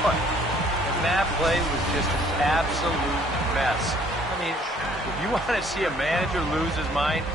Boy, and that play was just an absolute mess. I mean, if you want to see a manager lose his mind,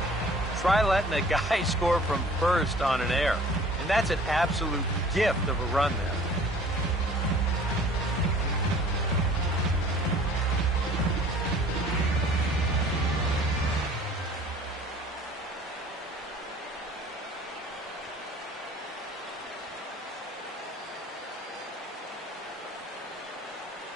try letting a guy score from first on an air. And that's an absolute gift of a run there.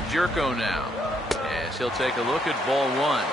Here's Gyorko now. As he'll take a look at ball one.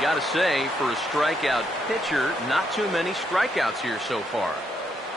Got to say, for a strikeout pitcher, not too many strikeouts here so far.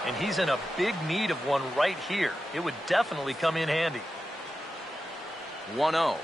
And he's in a big need of one right here. It would definitely come in handy. 1-0.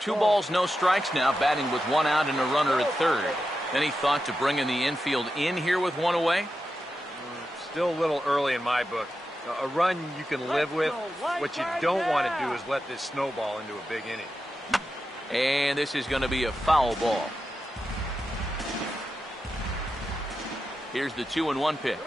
Two oh. balls, no strikes now, batting with one out and a runner at third. Any thought to bringing the infield in here with one away? Mm, still a little early in my book. A run you can live with. What you don't want to do is let this snowball into a big inning. And this is going to be a foul ball. Here's the two and one pitch.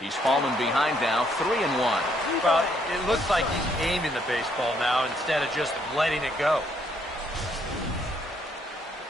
He's fallen behind now, three and one. Well, it looks like he's aiming the baseball now instead of just letting it go.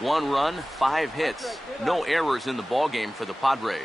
One run, five hits, no errors in the ball game for the Padres.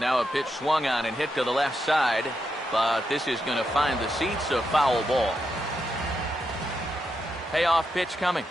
Now a pitch swung on and hit to the left side, but this is going to find the seats a foul ball. Payoff pitch coming.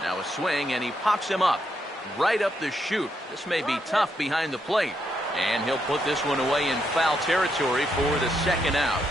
Now a swing and he pops him up right up the chute. This may be tough behind the plate. And he'll put this one away in foul territory for the second out.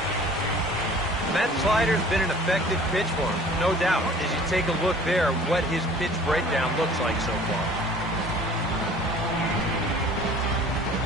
That slider's been an effective pitch for him, no doubt. As you take a look there, what his pitch breakdown looks like so far.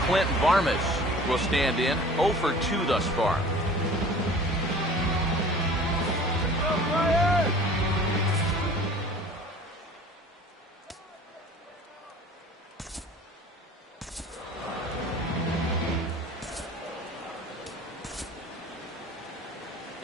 Clint Barmes will stand in 0 for 2 thus far.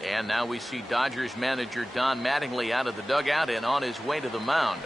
And now we see Dodgers manager Don Mattingly out of the dugout and on his way to the mound.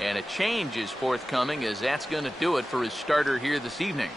And a change is forthcoming as that's going to do it for his starter here this evening.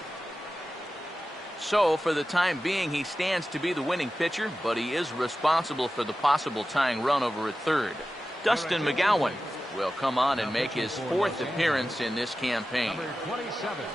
So, for the time being, he stands to be the winning pitcher, but he is responsible for the possible tying run over at third. Dustin McGowan will come on and make his fourth appearance in this campaign. Number 27,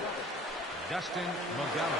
Dustin McGowan.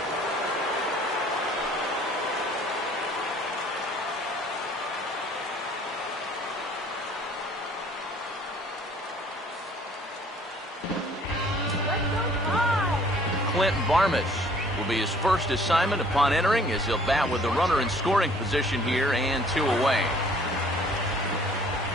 Clint Barmes will be his first assignment upon entering as he'll bat with the runner in scoring position here and two away.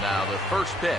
Now the first pitch.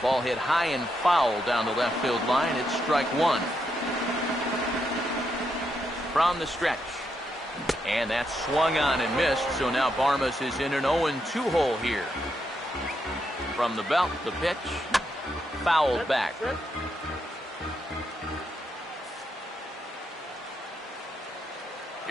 Ball hit high and foul down the left field line. It's strike one. From the stretch. And that's swung on and missed, so now Barmes is in an 0-2 hole here. From the belt, the pitch. Fouled back.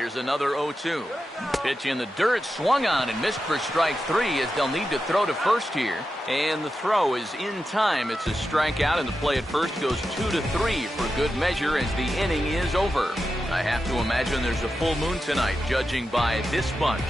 Here's another 0-2. Pitch in the dirt, swung on and missed for strike three as they'll need to throw to first here. And the throw is in time. It's a strikeout and the play at first goes two to three for good measure as the inning is over. I have to imagine there's a full moon tonight, judging by this bunch.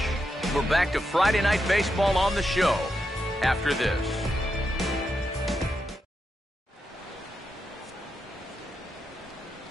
We're back to Friday Night Baseball on the show after this.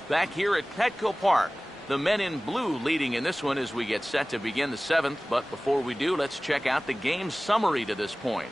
Back here at Petco Park, the men in blue leading in this one as we get set to begin the seventh. But before we do, let's check out the game summary to this point.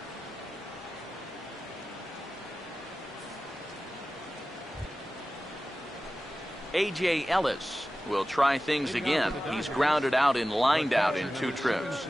A.J. Ellis will try things again. He's grounded out and lined out in two trips.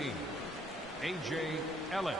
A.J. Ellis.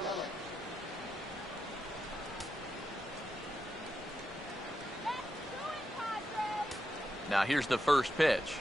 Now here's the first pitch.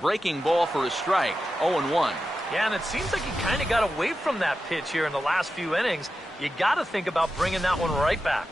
Breaking ball for a strike. 0-1. Yeah, and it seems like he kind of got away from that pitch here in the last few innings. You got to think about bringing that one right back.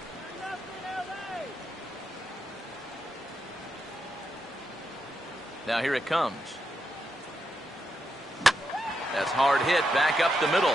Now here it comes. That's hard hit back up the middle.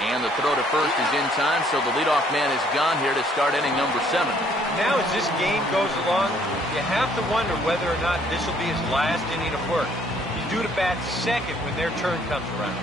And the throw to first is in time, so the leadoff man is gone here to start inning number seven. Now, as this game goes along, you have to wonder whether or not this will be his last inning of work. He's due to bat second when their turn comes around.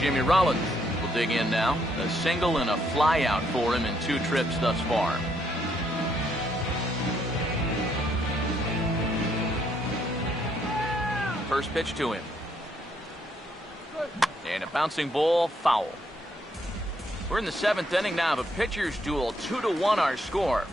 Jimmy Rollins will dig in now. A single and a flyout for him in two trips thus far. First pitch to him. Bouncing ball, foul. We're in the seventh inning now of a pitcher's duel. Two to one our score.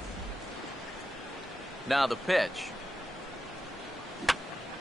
Now the pitch.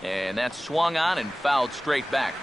And that's swung on and fouled straight back.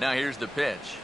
Now here's the pitch.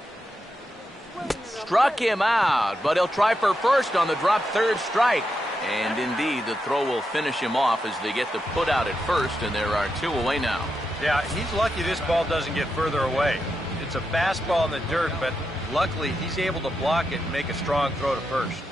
Struck him out, but he'll try for first on the drop third strike. And indeed, the throw will finish him off as they get the put out at first, and there are two away now. Yeah, he's lucky this ball doesn't get further away. It's a fastball in the dirt, but luckily he's able to block it and make a strong throw to first.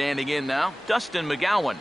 Standing in now, Dustin McGowan.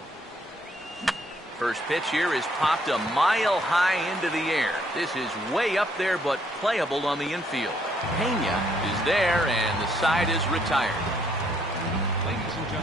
First pitch here is popped a mile high into the air. This is way up there, but playable on the infield. Pena is there, and the side is retired.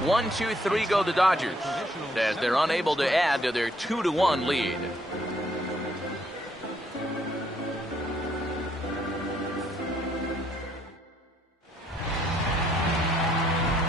One, two, three go the Dodgers as they're unable to add to their two to one lead.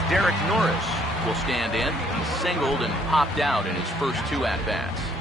Derek Norris will stand in. He singled and popped out in his first two at-bats.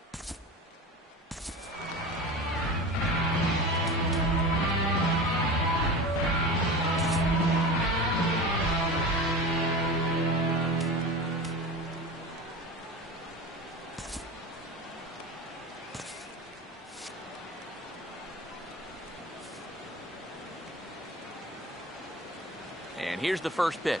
Here's the first pitch.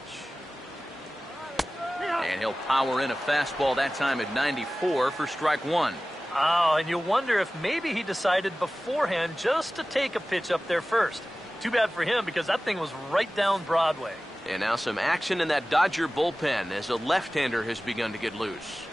And he'll power in a fastball that time at 94 for strike one. Oh, and you wonder if maybe he decided beforehand just to take a pitch up there first. Too bad for him because that thing was right down Broadway. And now some action in that Dodger bullpen as a left-hander has begun to get loose.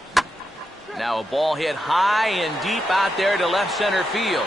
Now a ball hit high and deep out there to left center field.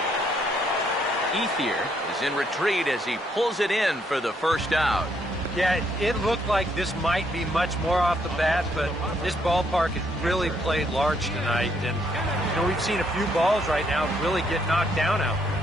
Ethier is in retreat as he pulls it in for the first out. Yeah, it looked like this might be much more off the bat, but this ballpark has really played large tonight. And, you know, we've seen a few balls right now really get knocked down out there.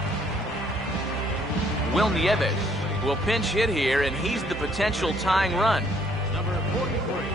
Wil Nieves will pinch hit here, and he's the potential tying run. Number 43,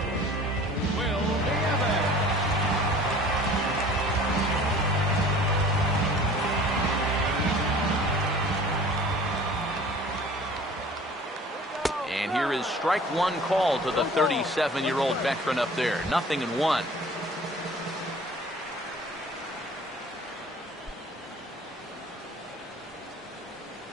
is strike one call to the 37-year-old veteran up there. Nothing in one.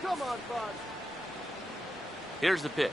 Come on, bud. Here's the pitch.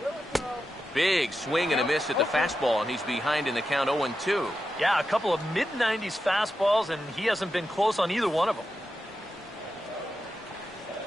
Here we go. Big swing and a miss at the fastball, and he's behind in the count 0-2. Yeah, a couple of mid-90s fastballs, and he hasn't been close on either one of them.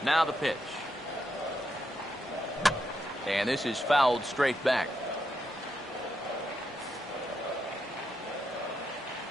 Now the pitch. And this is fouled straight back.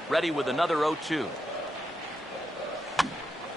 Ready with another 0-2.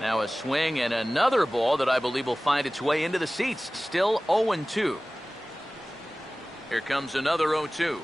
Now a swing and another ball that I believe will find its way into the seats. Still 0-2. Here comes another 0-2.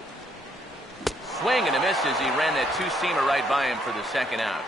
Swing and a miss as he ran that two-seamer right by him for the second out.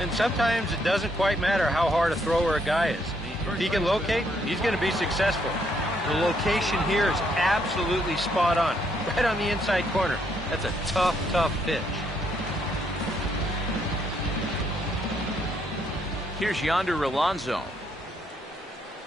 And sometimes it doesn't quite matter how hard a thrower a guy is. If he can locate, he's going to be successful. The location here is absolutely spot on. Right on the inside corner. That's a tough, tough pitch. Here's Yonder Alonso.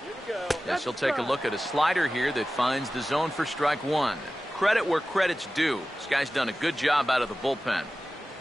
Here we go. Yes, he'll take a look at a slider here that finds the zone for strike one. Credit where credit's due. This guy's done a good job out of the bullpen.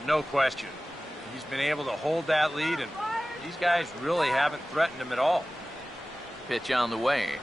No question. He's been able to hold that lead, and these guys really haven't threatened him at all. Pitch on the way.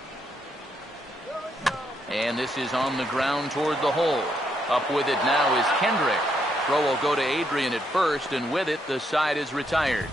And this is on the ground toward the hole. Up with it now is Kendrick. Throw will go to Adrian at first, and with it, the side is retired.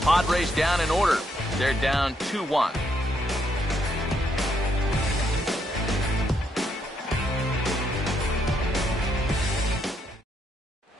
Padres down in order. They're down 2-1.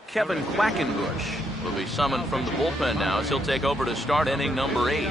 Kevin Quackenbush will be summoned from the bullpen now as he'll take over to start inning number eight.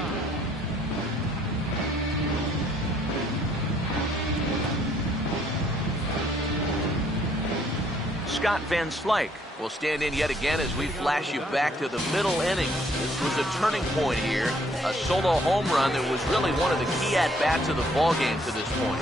Scott Van Slyke will stand in yet again as we flash you back to the middle innings. This was a turning point here, a solo home run that was really one of the key at-bats of the ball game to this point.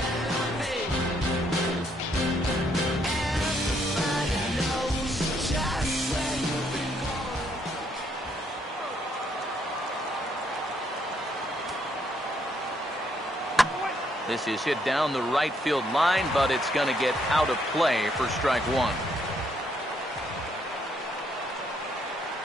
This is hit down the right field line, but it's going to get out of play for strike one.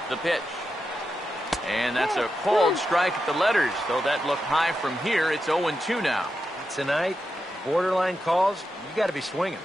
The pitch. And that's a called strike at the letters, though that looked high from here. It's 0-2 now. Tonight, borderline calls, you got to be swinging.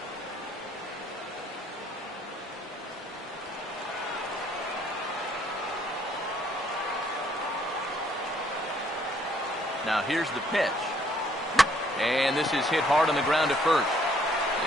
Now here's the pitch. And this is hit hard on the ground at first.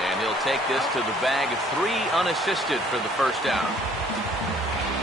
And he'll take this to the bag of three unassisted for the first out.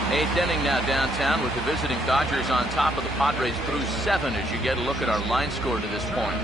Nate Denning now downtown with the visiting Dodgers on top of the Padres through seven as you get a look at our line score to this point.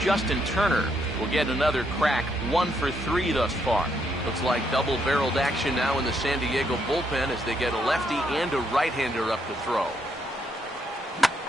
Justin Turner will get another crack, one for three thus far. Looks like double-barreled action now in the San Diego bullpen as they get a lefty and a right-hander up to throw.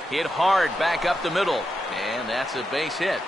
Hit hard back up the middle, and that's a base hit.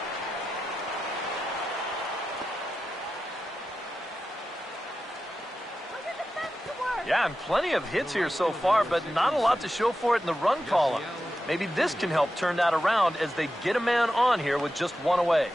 Yeah, and plenty of hits here so far, but not a lot to show for it in the run column. Maybe this can help turn that around as they get a man on here with just one away.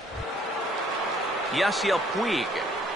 Yasiel Puig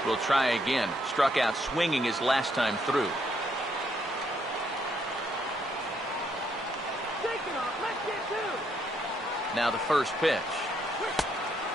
will try again. Struck out swinging his last time through. Now the first pitch.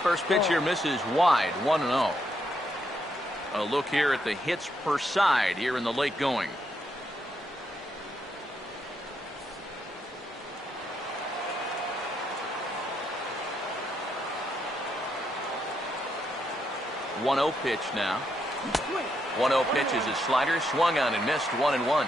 First pitch here misses wide, 1 0. A look here at the hits per side here in the late going. One zero pitch now. 1-0 pitch is his slider swung on and missed one and one.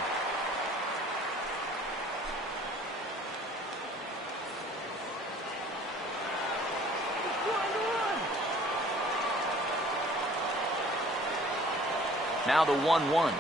Now the 1 1.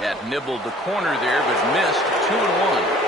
That nibbled the corner there, but missed 2 and 1.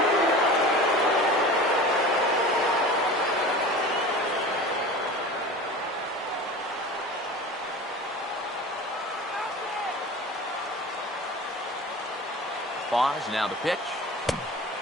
Pause, now the pitch.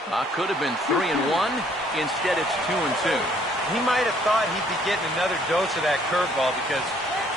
Uh, could have been 3 and 1. Instead, it's 2 and 2. He might have thought he'd be getting another dose of that curveball because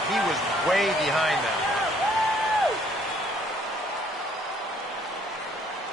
he was way behind that.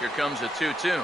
Here comes a 2-2.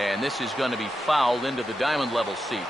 And this is going to be fouled into the diamond level seats.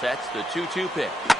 Sets the 2-2 pitch.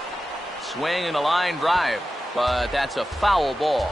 Swing and a line drive, but that's a foul ball.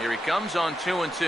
Here he comes on two and two.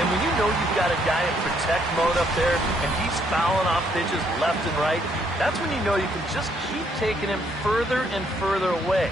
And when you know you've got a guy in protect mode up there and he's fouling off pitches left and right, that's when you know you can just keep taking him further and further away.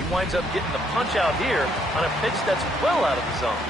He winds up getting the punch out here on a pitch that's well out of the zone.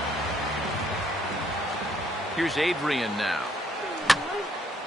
Here's Adrian now.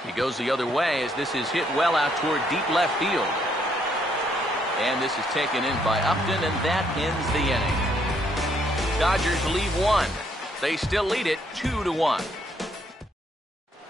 He goes the other way as this is hit well out toward deep left field. And this is taken in by Upton, and that ends the inning. Dodgers leave one. They still lead it 2 to 1.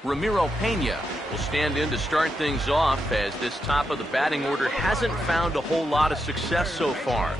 Ramiro Pena will stand in to start things off as this top of the batting order hasn't found a whole lot of success so far.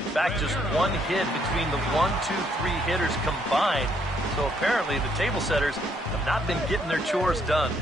In fact, just one hit between the one, two, three hitters combined. So apparently the table setters have not been getting their chores done.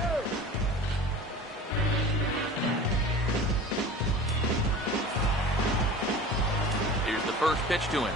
Here's the first pitch to him.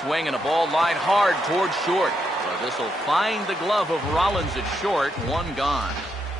Swinging a ball line hard towards short. So this will find the glove of Rollins at short. One gone.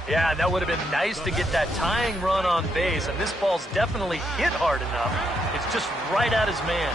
Yeah, that would have been nice to get that tying run on base, and this ball's definitely hit hard enough. It's just right at his man.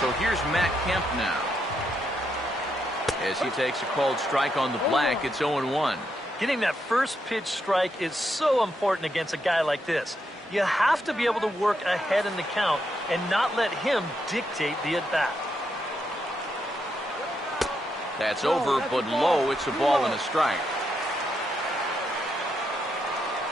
So here's Matt Kemp now. As he takes a called strike on the black, it's 0-1. Getting that first pitch strike is so important against a guy like this. You have to be able to work ahead in the count and not let him dictate the at-bat. That's over, but low. It's a ball and a strike.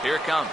Here it comes.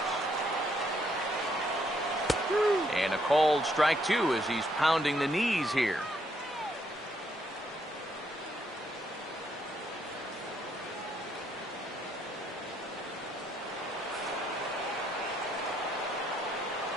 And a called strike two as he's pounding the knees here.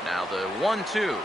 Now the one two.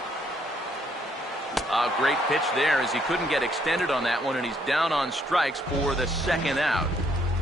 A great pitch there as he couldn't get extended on that one and he's down on strikes for the second out.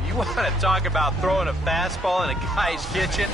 You want to talk about throwing a fastball in a guy's kitchen?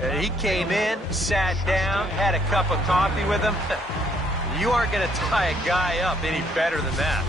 Uh, he came in, sat down, had a cup of coffee with him. you aren't going to tie a guy up any better than that.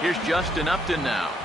Here's Justin Upton now.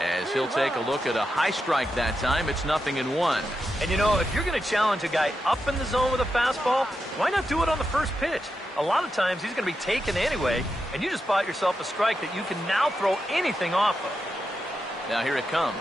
As he'll take a look at a high strike that time, it's nothing in one. And you know, if you're going to challenge a guy up in the zone with a fastball, why not do it on the first pitch? A lot of times he's going to be taken anyway, and you just bought yourself a strike that you can now throw anything off of. Now here it comes.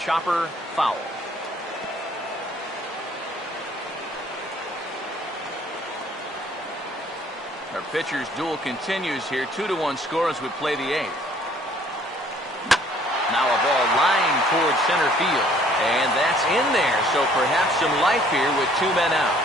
Chopper foul. Our pitcher's duel continues here. Two to one score as we play the eighth. Now a ball lined towards center field. And that's in there, so perhaps some life here with two men out.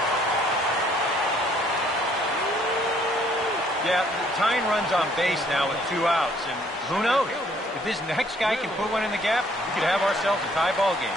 Yeah, tying runs on base now with two outs, and who knows? If this next guy can put one in the gap, we could have ourselves a tie ball game.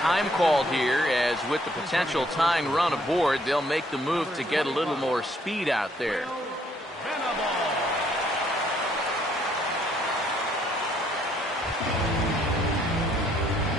Time called here as with the potential tying run aboard, they'll make the move to get a little more speed out there.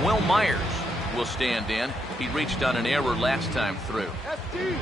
Wil Myers will stand in. He reached on an error last time through. ST.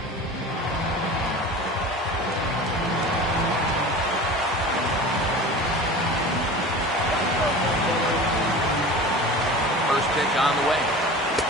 First pitch on the way.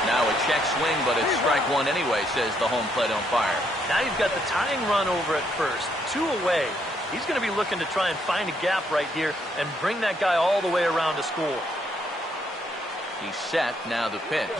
Now a check swing, but it's strike one anyway, says the home plate umpire. Now you've got the tying run over at first, two away. He's going to be looking to try and find a gap right here and bring that guy all the way around to score. He's set, now the pitch.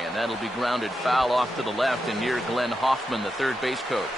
And that'll be grounded foul off to the left and near Glenn Hoffman, the third base coach.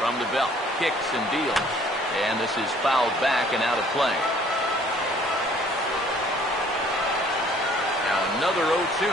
From the belt, kicks and deals. And this is fouled back and out of play. Now another 0-2.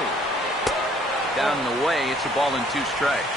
Down and away, it's a ball and two strikes.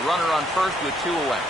A runner on first with two away.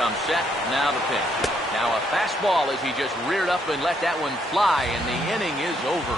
Comes set, now the pitch. Now a fastball as he just reared up and let that one fly, and the inning is over.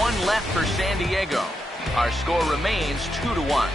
One left for San Diego. Our score remains two to one.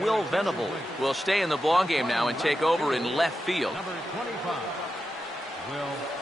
Will Venable will stay in the ballgame now and take over in left field. Number 25, Will.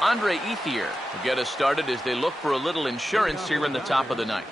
Andre Ethier will get us started as they look for a little insurance here in the top of the ninth.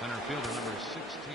Center fielder number 16,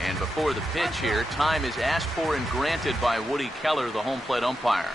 And before the pitch here, time is asked for and granted by Woody Keller, the home plate umpire.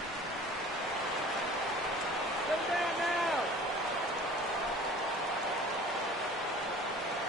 Set it down now.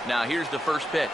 Now here's the first pitch.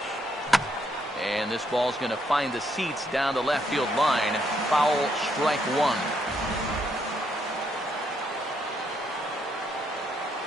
And this ball's going to find the seats down the left field line. Foul strike one.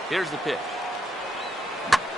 Here's the pitch.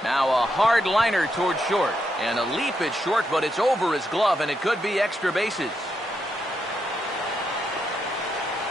Now a hard liner towards short. And a leap at short, but it's over his glove, and it could be extra bases.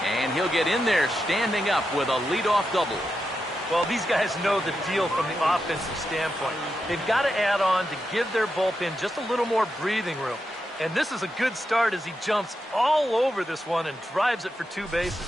And he'll get in there standing up with a leadoff double. Well, these guys know the deal from the offensive standpoint. They've got to add on to give their bullpen just a little more breathing room. And this is a good start as he jumps all over this one and drives it for two bases.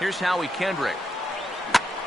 Here's Howie Kendrick.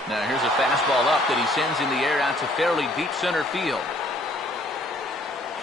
Now here's a fastball up that he sends in the air out to fairly deep center field.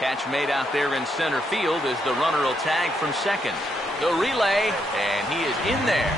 Catch made out there in center field as the runner will tag from second. The relay, and he is in there.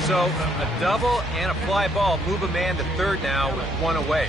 So a double and a fly ball move a man to third now with one away.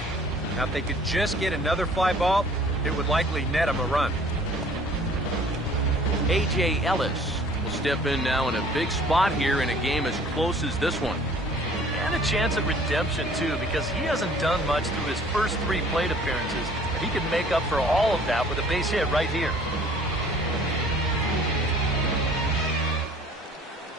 Now if they could just get another fly ball, it would likely net them a run. A.J. Ellis will step in now in a big spot here in a game as close as this one. And a chance at redemption, too, because he hasn't done much through his first three plate appearances. He can make up for all of that with a base hit right here.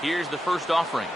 Here's the first offering.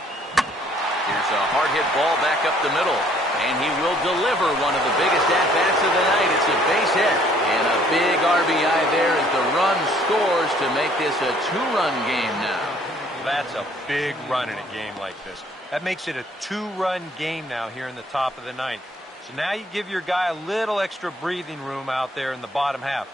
Here's a hard hit ball back up the middle. And he will deliver one of the biggest at-bats of the night. It's a base hit. And a big RBI there as the run scores to make this a two-run game now. That's a big run in a game like this. That makes it a two-run game now here in the top of the ninth. So now you give your guy a little extra breathing room out there in the bottom half.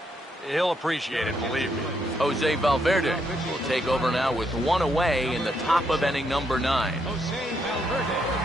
He'll appreciate it, believe me. Jose Valverde will take over now with one away in the top of inning number nine. Jose Valverde.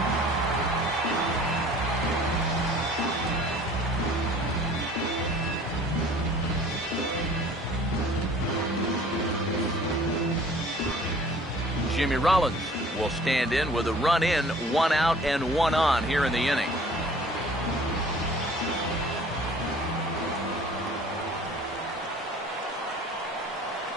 Jimmy Rollins will stand in with a run in, one out, and one on here in the inning.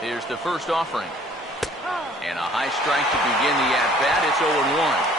Here's the first offering. And a high strike to begin the at-bat. It's 0-1.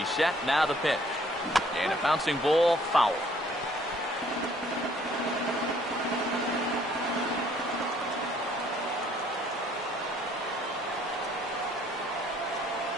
He's set, now the pitch. And a bouncing ball, foul.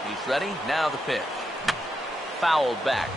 He's ready, now the pitch. Fouled back.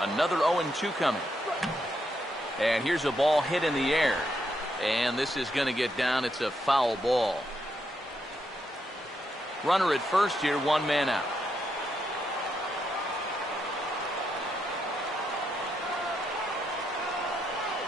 Another 0-2 coming. And here's a ball hit in the air. And this is going to get down. It's a foul ball. Runner at first here, one man out.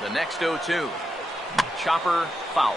The next 0-2. Chopper foul.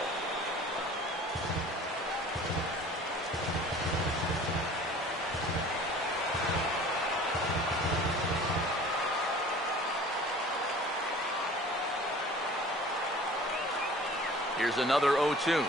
Here's another 0-2.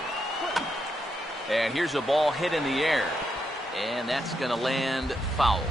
And here's a ball hit in the air. And that's going to land foul.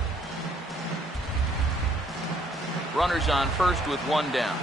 Runners on first with one down.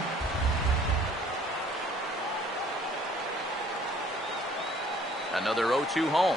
Another 0-2 home.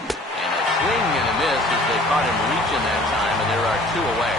And a swing and a miss as they caught him reaching that time, and there are two away.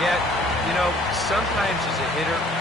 Yeah, you know, sometimes as a hitter,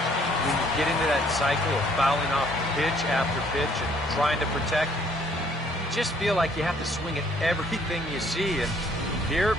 when you get into that cycle of fouling off pitch after pitch and trying to protect, you just feel like you have to swing at everything you see. And here,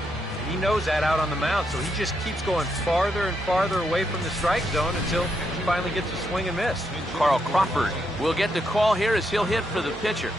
he knows that out on the mound, so he just keeps going farther and farther away from the strike zone until he finally gets a swing and miss. Carl Crawford will get the call here as he'll hit for the pitcher.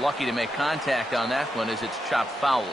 Lucky to make contact on that one as it's chopped foul.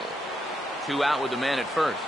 Two out with the man at first.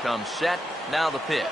Comes set, now the pitch.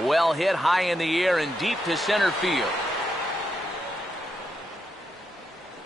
Well hit high in the air and deep to center field.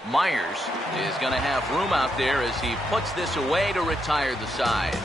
Myers is going to have room out there as he puts this away to retire the side.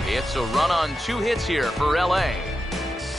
It's a run on two hits here for LA.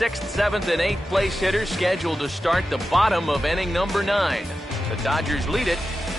Sixth, seventh, and eighth place hitters scheduled to start the bottom of inning number nine. The Dodgers lead it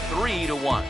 three to one.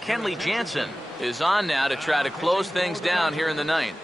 Kenley Jansen is on now to try to close things down here in the ninth.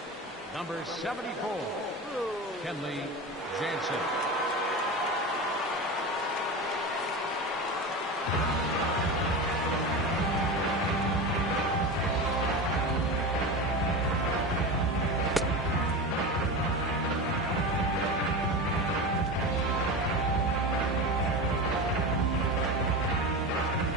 Number 74, Kenley Jansen.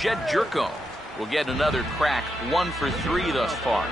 Jedd Gyorko will get another crack, one for three thus far.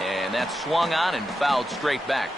And that's swung on and fouled straight back.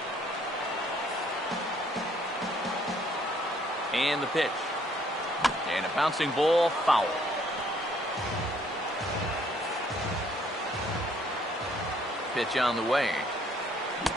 And the pitch. And a bouncing ball, foul. Pitch on the way.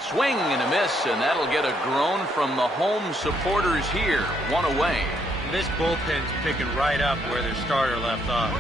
Swing and a miss, and that'll get a groan from the home supporters here. One away. This bullpen's picking right up where their starter left off.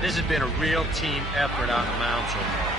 This has been a real team effort on the mound so far.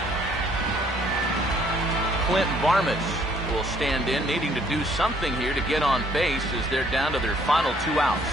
Clint Barmes will stand in, needing to do something here to get on base as they're down to their final two outs.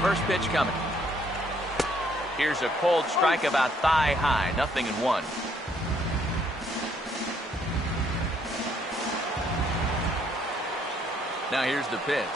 First pitch coming. Here's a cold strike about thigh high, nothing in one. The pitch.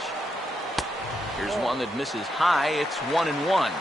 Here's one that misses high. It's one and one.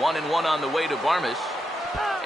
One and one on the way to Barmes.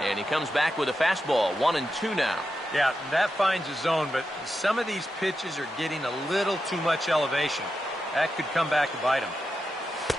And he comes back with a fastball. One and two now. Yeah, that finds a zone, but some of these pitches are getting a little too much elevation. That could come back to bite him.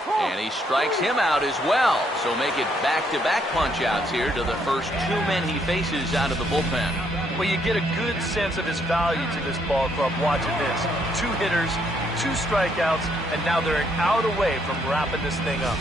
And he strikes him out as well. So make it back-to-back punch-outs here to the first two men he faces out of the bullpen. Well, you get a good sense of his value to this ball club watching this. Two hitters, two strikeouts, and now they're an out away from wrapping this thing up.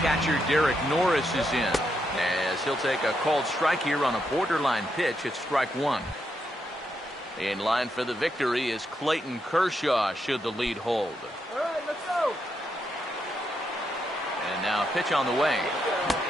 Catcher Derek Norris is in as he'll take a called strike here on a borderline pitch at strike one. In line for the victory is Clayton Kershaw should the lead hold. All right, let's go. And now pitch on the way.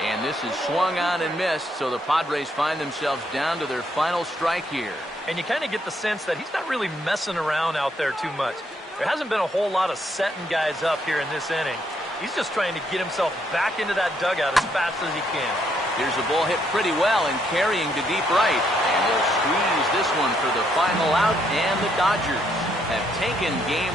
And this is swung on and missed, so the Padres find themselves down to their final strike here. And you kind of get the sense that he's not really messing around out there too much. There hasn't been a whole lot of setting guys up here in this inning. He's just trying to get himself back into that dugout as fast as he can. Here's a ball hit pretty well and carrying to deep right. And they'll squeeze this one for the final out. And the Dodgers have taken game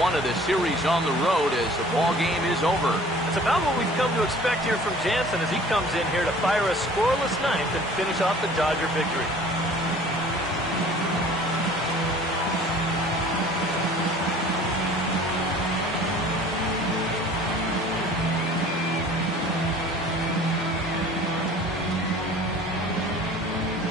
one of the series on the road as the ball game is over. It's about what we've come to expect here from Jansen as he comes in here to fire a scoreless ninth and finish off the Dodger victory.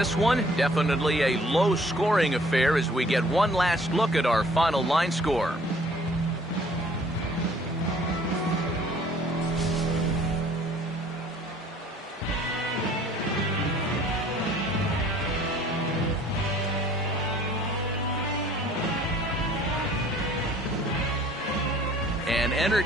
This one, definitely a low scoring affair as we get one last look at our final line score.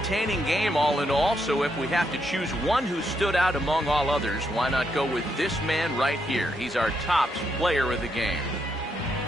Entertaining game all in all, so if we have to choose one who stood out among all others, why not go with this man right here? He's our top player of the game.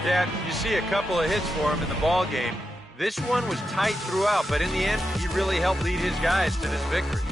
Yeah, you see a couple of hits for him in the ball game. This one was tight throughout, but in the end, he really helped lead his guys to this victory.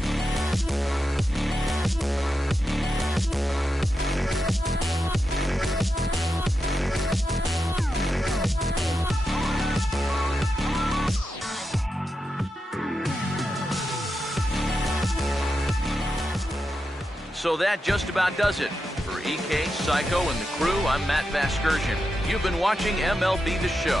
That just about does it. For EK, Psycho, and the crew, I'm Matt Vasgersian. You've been watching MLB The Show.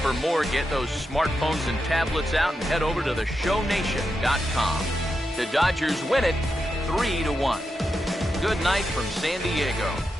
For more, get those smartphones and tablets out and head over to theshownation.com. The Dodgers win it 3 to 1. Good night from San Diego.